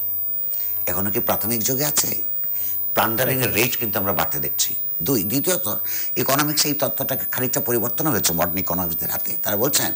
এখনও কি প্রাথমিক যুগে আছে? প্লান্ডারিং এর রেট কিন্তু আমরা বাড়তে দেখছি। দুই, দ্বিতীয়ত ইকোনমিক্স এই তত্ত্বটাকে খানিকটা পরিবর্তন হয়েছে মডার্ন ইকোনমিক্সদের হাতে। তারা বলছেন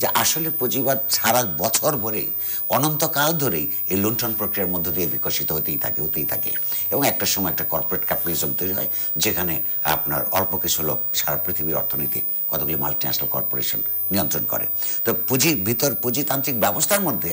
যে আসলে পুঁজিবাদ সারা বছর ভরেই অনন্তকাল ধরেই এই লুণ্ঠন প্রক্রিয়ার মধ্য দিয়ে বিকশিত হতেই থাকে হতেই থাকে। এবং একটা সময় একটা কর্পোরেট ক্যাপিটালিজম তৈরি হয়, যেখানে আপনার অল্প কিছু লোক সারা পৃথিবীর অর্থনীতি কতগুলি মাল্টিন্যাশনাল কর্পোরেশন নিয়ন্ত্রণ করে। তো পুঁজি ভিতর পুঁজিতান্ত্রিক ব্যবস্থার মধ্যে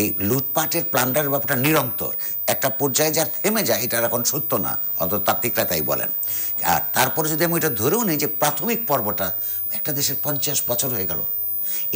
এই লুটপাটের প্লান্ডারের ব্যাপারটা নিরন্তর। একটা পর্যায়ে যা থেমে যায়, এটা এখন সত্য না, অন্তত তাত্ত্বিকরা তাই বলেন। আর তারপরে যদি আমি এটা ধরেও নিই যে প্রাথমিক পর্বটা, একটা দেশের পঞ্চাশ বছর হয়ে গেল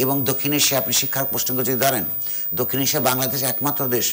এবং দক্ষিণ এশিয়া আপনি শিক্ষার প্রসঙ্গ যদি ধরেন, দক্ষিণ এশিয়া বাংলাদেশ একমাত্র দেশ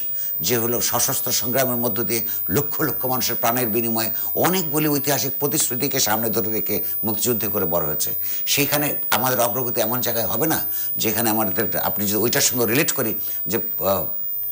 যে হলো সশস্ত্র সংগ্রামের মধ্য দিয়ে লক্ষ লক্ষ মানুষের প্রাণের বিনিময়ে অনেকগুলি ঐতিহাসিক প্রতিশ্রুতিকে সামনে ধরে রেখে মুক্তিযুদ্ধ করে বড় হয়েছে। সেইখানে আমাদের অগ্রগতি এমন জায়গায় হবে না, যেখানে আমাদের আপনি যদি ওইটার সঙ্গে রিলেট করি যে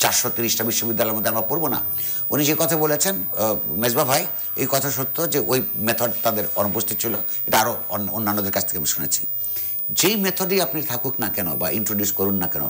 চারশো তিরিশটা বিশ্ববিদ্যালয়ের মধ্যে আমরা পড়ব না। উনি যে কথা বলেছেন মেজবা ভাই, এই কথা সত্য যে ওই মেথড তাদের অনুপস্থিত ছিল। এটা আরও অন্যান্যদের কাছ থেকে আমি শুনেছি। যেই মেথডই আপনি থাকুক না কেন বা ইন্ট্রোডিউস করুন না কেন,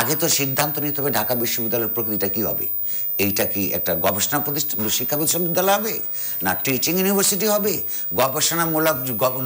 আগে তো সিদ্ধান্ত নিতে হবে ঢাকা বিশ্ববিদ্যালয়ের প্রকৃতিটা কী হবে? এইটা কি একটা গবেষণা প্রতিষ্ঠান শিক্ষা বিশ্ববিদ্যালয় হবে? না টিচিং ইউনিভার্সিটি হবে? গবেষণামূলক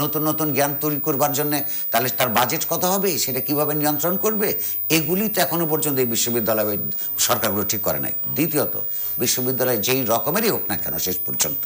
নতুন নতুন জ্ঞান তৈরি করবার জন্য তাহলে তার বাজেট কত হবে? সেটা কীভাবে নিয়ন্ত্রণ করবে? এগুলি তো এখনও পর্যন্ত এই বিশ্ববিদ্যালয় সরকারগুলো ঠিক করে নাই। দ্বিতীয়ত, বিশ্ববিদ্যালয় যেই রকমেরই হোক না কেন শেষ পর্যন্ত,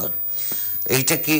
এইটা কি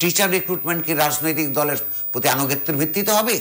টিচার রিক্রুটমেন্ট কি রাজনৈতিক দলের প্রতি আনুগত্যের ভিত্তিতে হবে।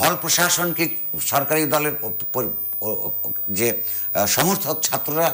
হল প্রশাসন কি সরকারি দলের যে সমর্থক ছাত্ররা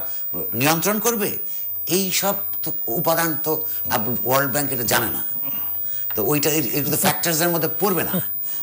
নিয়ন্ত্রণ করবে এই সব তো উপাদান তো ওয়ার্ল্ড ব্যাংক এটা জানে না। তো ওইটা এগুলো তো ফ্যাক্টরসের মধ্যে পড়বে না।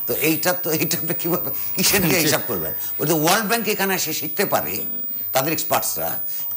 তো এইটা তো এইটা কীভাবে কিসের দিয়ে হিসাব করবেন? ওই তো ওয়ার্ল্ড ব্যাংক এখানে এসে শিখতে পারে তাদের এক্সপার্টসরা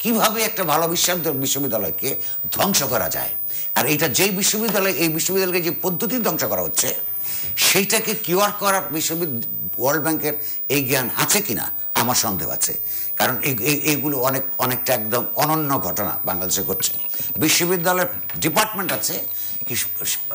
কীভাবে একটা ভালো বিশ্ববিদ্যালয় বিশ্ববিদ্যালয়কে ধ্বংস করা যায়। আর এইটা যেই বিশ্ববিদ্যালয় এই বিশ্ববিদ্যালয়কে যে পদ্ধতি ধ্বংস করা হচ্ছে সেইটাকে কিউআর করার বিশ্ববিদ্যালয় ওয়ার্ল্ড ব্যাংকের এই জ্ঞান আছে কিনা? আমার সন্দেহ আছে। কারণ এই- এই- এইগুলো অনেক, অনেকটা একদম অনন্য ঘটনা বাংলাদেশে ঘটছে। বিশ্ববিদ্যালয়ের ডিপার্টমেন্ট আছে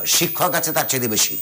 শিক্ষক আছে তার চেয়ে বেশি।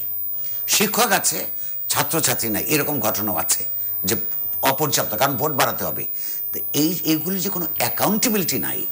শিক্ষক আছে, ছাত্রছাত্রী নাই, এরকম ঘটনাও আছে যে অপর্যাপ্ত, কারণ ভোট বাড়াতে হবে। তো এই এইগুলি যে কোনো অ্যাকাউন্টেবিলিটি নাই,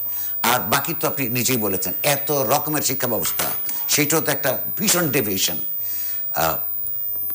আর বাকি তো আপনি নিজেই বলেছেন, এত রকমের শিক্ষা ব্যবস্থা সেটাও তো একটা ভীষণ ডেভিয়েশন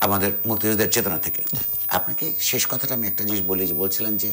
আমাদের মুক্তিযুদ্ধের চেতনা থেকে। আপনাকে শেষ কথাটা আমি একটা জিনিস বলি যে বলছিলেন যে,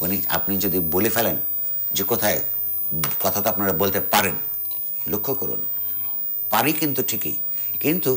উনি, আপনি যদি বলে ফেলেন যে কোথায় কথা তো আপনারা বলতে পারেন, লক্ষ্য করুন। পারি কিন্তু ঠিকই, কিন্তু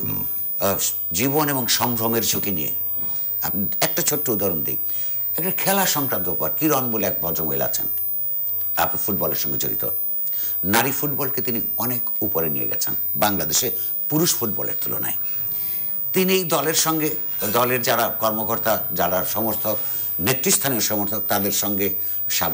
জীবন এবং সম্ভ্রমের ঝুঁকি নিয়ে। আপনি একটা ছোট্ট উদাহরণ দিই। একটা খেলা সংক্রান্ত ব্যাপার, কিরণ বলে এক ভদ্রমহিলা আছেন। আপনি ফুটবলের সঙ্গে জড়িত। নারী ফুটবলকে তিনি অনেক উপরে নিয়ে গেছেন। বাংলাদেশে পুরুষ ফুটবলের তুলনায়। তিনি এই দলের সঙ্গে দলের যারা কর্মকর্তা যারা সমর্থক নেতৃস্থানীয় সমর্থক তাদের সঙ্গে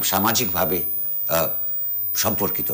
সামাজিকভাবে সম্পর্কিত।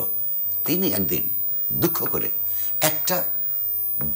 তিনি একদিন দুঃখ করে একটা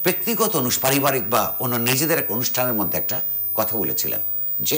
ব্যক্তিগত অনুষ পারিবারিক বা অন্য নিজেদের এক অনুষ্ঠানের মধ্যে একটা কথা বলেছিলেন যে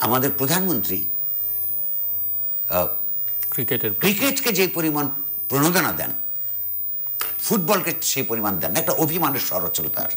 আমাদের প্রধানমন্ত্রী ক্রিকেটের ক্রিকেটকে যে পরিমাণ প্রণোদনা দেন ফুটবলকে সেই পরিমাণ দেন একটা অভিমানের স্বর ছিল তার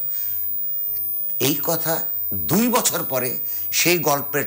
এই কথা দুই বছর পরে সেই গল্পের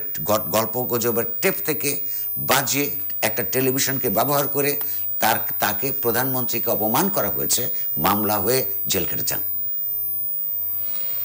গল্প গুজবের টেপ থেকে বাজিয়ে একটা টেলিভিশনকে ব্যবহার করে তার তাকে প্রধানমন্ত্রীকে অপমান করা হয়েছে মামলা হয়ে জেল কেটেছেন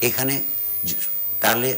এখানে তাহলে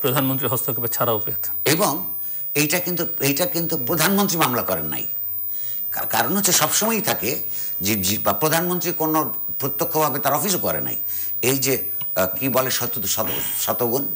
প্রধানমন্ত্রী হস্তক্ষেপে ছাড়াও পেয়েছেন এবং এইটা কিন্তু এইটা কিন্তু প্রধানমন্ত্রী মামলা করেন নাই। কারণ হচ্ছে সবসময়ই থাকে যে প্রধানমন্ত্রী কোনো প্রত্যক্ষভাবে তার অফিসও করে নাই। এই যে কি বলে শত শত- শতগুণ?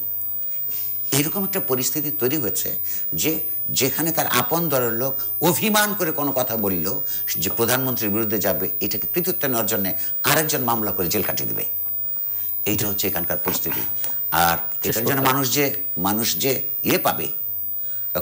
এরকম একটা পরিস্থিতি তৈরি হয়েছে যে যেখানে তার আপন দলের লোক অভিমান করে কোনো কথা বলল যে প্রধানমন্ত্রীর বিরুদ্ধে যাবে এটাকে কৃতিত্ব নেওয়ার জন্য আরেকজন মামলা করে জেল কাটিয়ে দেবে। এইটা হচ্ছে এখানকার পরিস্থিতি। আর এটার জন্য মানুষ যে মানুষ যে ইয়ে পাবে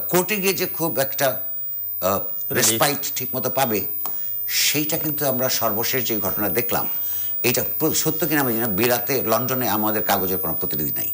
কোর্টে গিয়ে যে খুব একটা রেসপাইট ঠিক মতো পাবে সেইটা কিন্তু আমরা সর্বশেষ যে ঘটনা দেখলাম এটা সত্য কিনা আমি জানি বিরাতে লন্ডনে আমাদের কাগজের কোনো প্রতিনিধি নাই।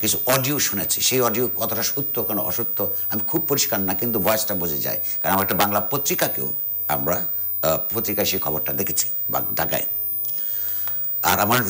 কিছু অডিও শুনেছি। সেই অডিও কতটা সত্য, কোনো অসত্য, আমি খুব পরিষ্কার না, কিন্তু ভয়েসটা বোঝা যায়। কারণ আমার একটা বাংলা পত্রিকাকেও আমরা পত্রিকায় সেই খবরটা দেখেছি ঢাকায়। আর আমার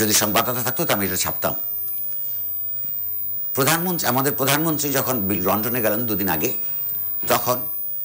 যদি সংবাদদাতা থাকতো, তো আমি এটা ছাপতাম। প্রধানমন্ত্রী, আমাদের প্রধানমন্ত্রী যখন লন্ডনে গেলেন দুদিন আগে, তখন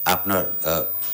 আপনার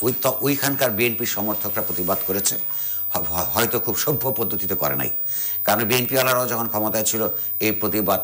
ওই ওইখানকার বিএনপির সমর্থকরা প্রতিবাদ করেছে। হয়তো খুব সভ্য পদ্ধতিতে করে নাই। কারণ বিএনপিওয়ালারাও যখন ক্ষমতায় ছিল, এই প্রতিবাদ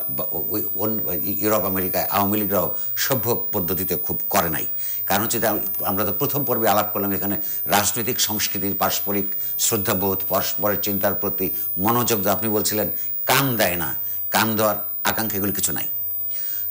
ইউরোপ, আমেরিকায় আওয়ামী লীগরাও সভ্য পদ্ধতিতে খুব করে নাই। কারণ হচ্ছে আমরা তো প্রথম পর্বে আলাপ করলাম এখানে রাজনৈতিক, সংস্কৃতির, পারস্পরিক শ্রদ্ধাবোধ, পরস্পরের চিন্তার প্রতি মনোযোগ। আপনি বলছিলেন, কান দেয় না। কান দেওয়ার আকাঙ্ক্ষা এগুলি কিছু নাই।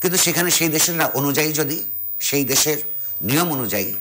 কিন্তু সেখানে সেই দেশের না, অনুযায়ী যদি, সেই দেশের নিয়ম অনুযায়ী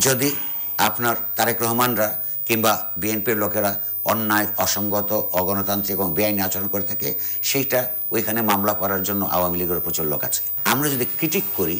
যদি আপনার তারেক রহমানরা কিংবা বিএনপির লোকেরা অন্যায়, অসঙ্গত, অগণতান্ত্রিক এবং বেআইনি আচরণ করে থাকে, সেইটা ওইখানে মামলা করার জন্য আওয়ামী লীগের প্রচুর লোক আছে। আমরা যদি ক্রিটিক করি,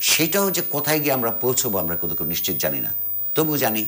সেটাও যে কোথায় গিয়ে আমরা পৌঁছবো আমরা কত নিশ্চিত জানি না। তবু জানি,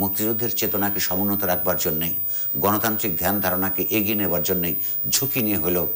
মুক্তিযুদ্ধের চেতনাকে সমুন্নত রাখবার জন্যেই, গণতান্ত্রিক ধ্যান ধারণাকে এগিয়ে নেবার জন্যেই ঝুঁকি নিয়ে হলেও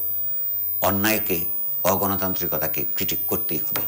অন্যায়কে, অগণতান্ত্রিকতাকে ক্রিটিক করতেই হবে।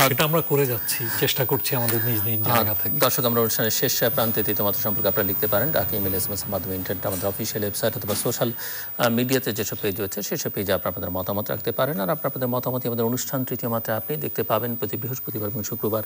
সেটা আমরা করে যাচ্ছি চেষ্টা করছি আমাদের নিজ নিজ জায়গা থেকে। দর্শক আমরা অনুষ্ঠানের শেষ প্রান্তে তৃতীয়মাত্র সম্পর্কে আপনারা লিখতে পারেন। ডাকি ইমেল এস এর মাধ্যমে ইন্টারনেট আমাদের অফিসিয়াল ওয়েবসাইট অথবা সোশ্যাল মিডিয়াতে যেসব পেজ রয়েছে সেসব পেজে আপনারা আপনাদের মতামত রাখতে পারেন। আর আপনারা আপনাদের মতামত আমাদের অনুষ্ঠান তৃতীয় মাত্রায় আপনি দেখতে পাবেন প্রতি বৃহস্পতিবার এবং শুক্রবার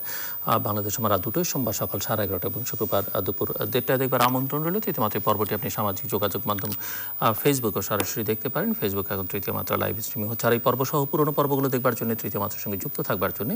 বাংলাদেশ আমার দুটোই সোমবার সকাল সাড়ে এগারোটা এবং শুক্রবার দুপুর দেড়টায় দেখবার আমন্ত্রণ রইল। তৃতীয় মাত্রায় পর্বটি আপনি সামাজিক যোগাযোগ মাধ্যম ফেসবুকও সরাসরি দেখতে পারেন। ফেসবুক এখন তৃতীয় মাত্রা লাইভ স্ট্রিমিং হচ্ছে। আর এই পর্ব সহ পুরনো পর্বগুলো দেখবার জন্য তৃতীয় মাত্রার সঙ্গে যুক্ত থাকবার জন্য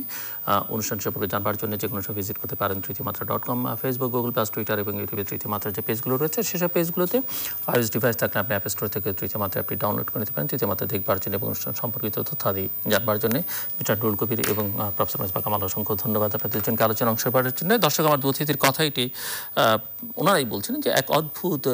অনুষ্ঠান সম্পর্কে জানবার জন্য যে কোনো সব ভিজিট করতে পারেন Tritiyo Matra dot com Facebook Google plus Twitter এবং ইউটিউবে তৃতীয় মাত্রার যে পেজগুলো রয়েছে, সেসব পেজগুলোতে আইএস ডিভাইস থাকলে আপনি অ্যাপ স্টোর থেকে তৃতীয় মাত্রা আপনি ডাউনলোড করে নিতে পারেন। তৃতীয় মাত্রা দেখবার জন্য এবং অনুষ্ঠান সম্পর্কিত তথ্যাদি জানবার জন্য মিটার ডুল কবির এবং প্রফেসর মেজবা কামাল অসংখ্য ধন্যবাদ আপনাদের দুজনকে আলোচনা অংশগ্রহণের জন্য। দর্শক, আমার দু অতিথির কথা এটি ওনারাই বলছেন যে এক অদ্ভুত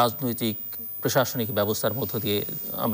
রাজনৈতিক প্রশাসনিক ব্যবস্থার মধ্য দিয়ে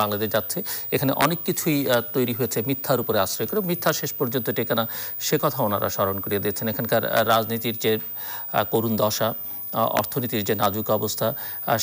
বাংলাদেশ যাচ্ছে। এখানে অনেক কিছুই তৈরি হয়েছে মিথ্যার উপরে আশ্রয় করে। মিথ্যা শেষ পর্যন্ত টেকানা সে কথা ওনারা স্মরণ করিয়ে দিয়েছেন। এখানকার রাজনীতির যে করুণ দশা অর্থনীতির যে নাজুক অবস্থা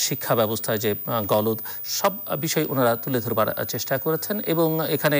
শিক্ষা ব্যবস্থায় যে গলদ, সব বিষয় ওনারা তুলে ধরবার চেষ্টা করেছেন এবং এখানে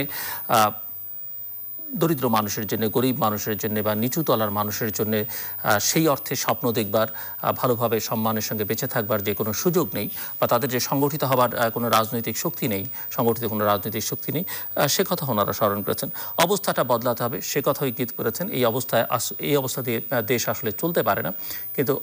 দরিদ্র মানুষের জন্য, গরিব মানুষের জন্য বা নিচু তলার মানুষের জন্য সেই অর্থে স্বপ্ন দেখবার ভালোভাবে সম্মানের সঙ্গে বেঁচে থাকবার যে কোনো সুযোগ নেই বা তাদের যে সংগঠিত হবার কোনো রাজনৈতিক শক্তি নেই, সংগঠিত কোনো রাজনৈতিক শক্তি নেই সে কথা ওনারা স্মরণ করেছেন। অবস্থাটা বদলাতে হবে, সে কথাই গীত করেছেন। এই অবস্থায় এই অবস্থা দিয়ে দেশ আসলে চলতে পারে না। কিন্তু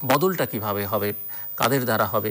বদলটা কীভাবে হবে? কাদের দ্বারা হবে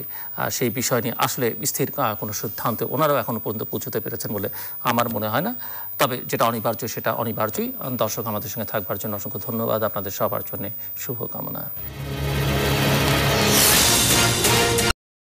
সেই বিষয় নিয়ে আসলে স্থির কোনো সিদ্ধান্তে ওনারাও এখনও পর্যন্ত পৌঁছতে পেরেছেন বলে আমার মনে হয় না। তবে যেটা অনিবার্য, সেটা অনিবার্যই। দর্শক আমাদের সঙ্গে থাকবার জন্য অসংখ্য ধন্যবাদ। আপনাদের সবার জন্য শুভকামনা।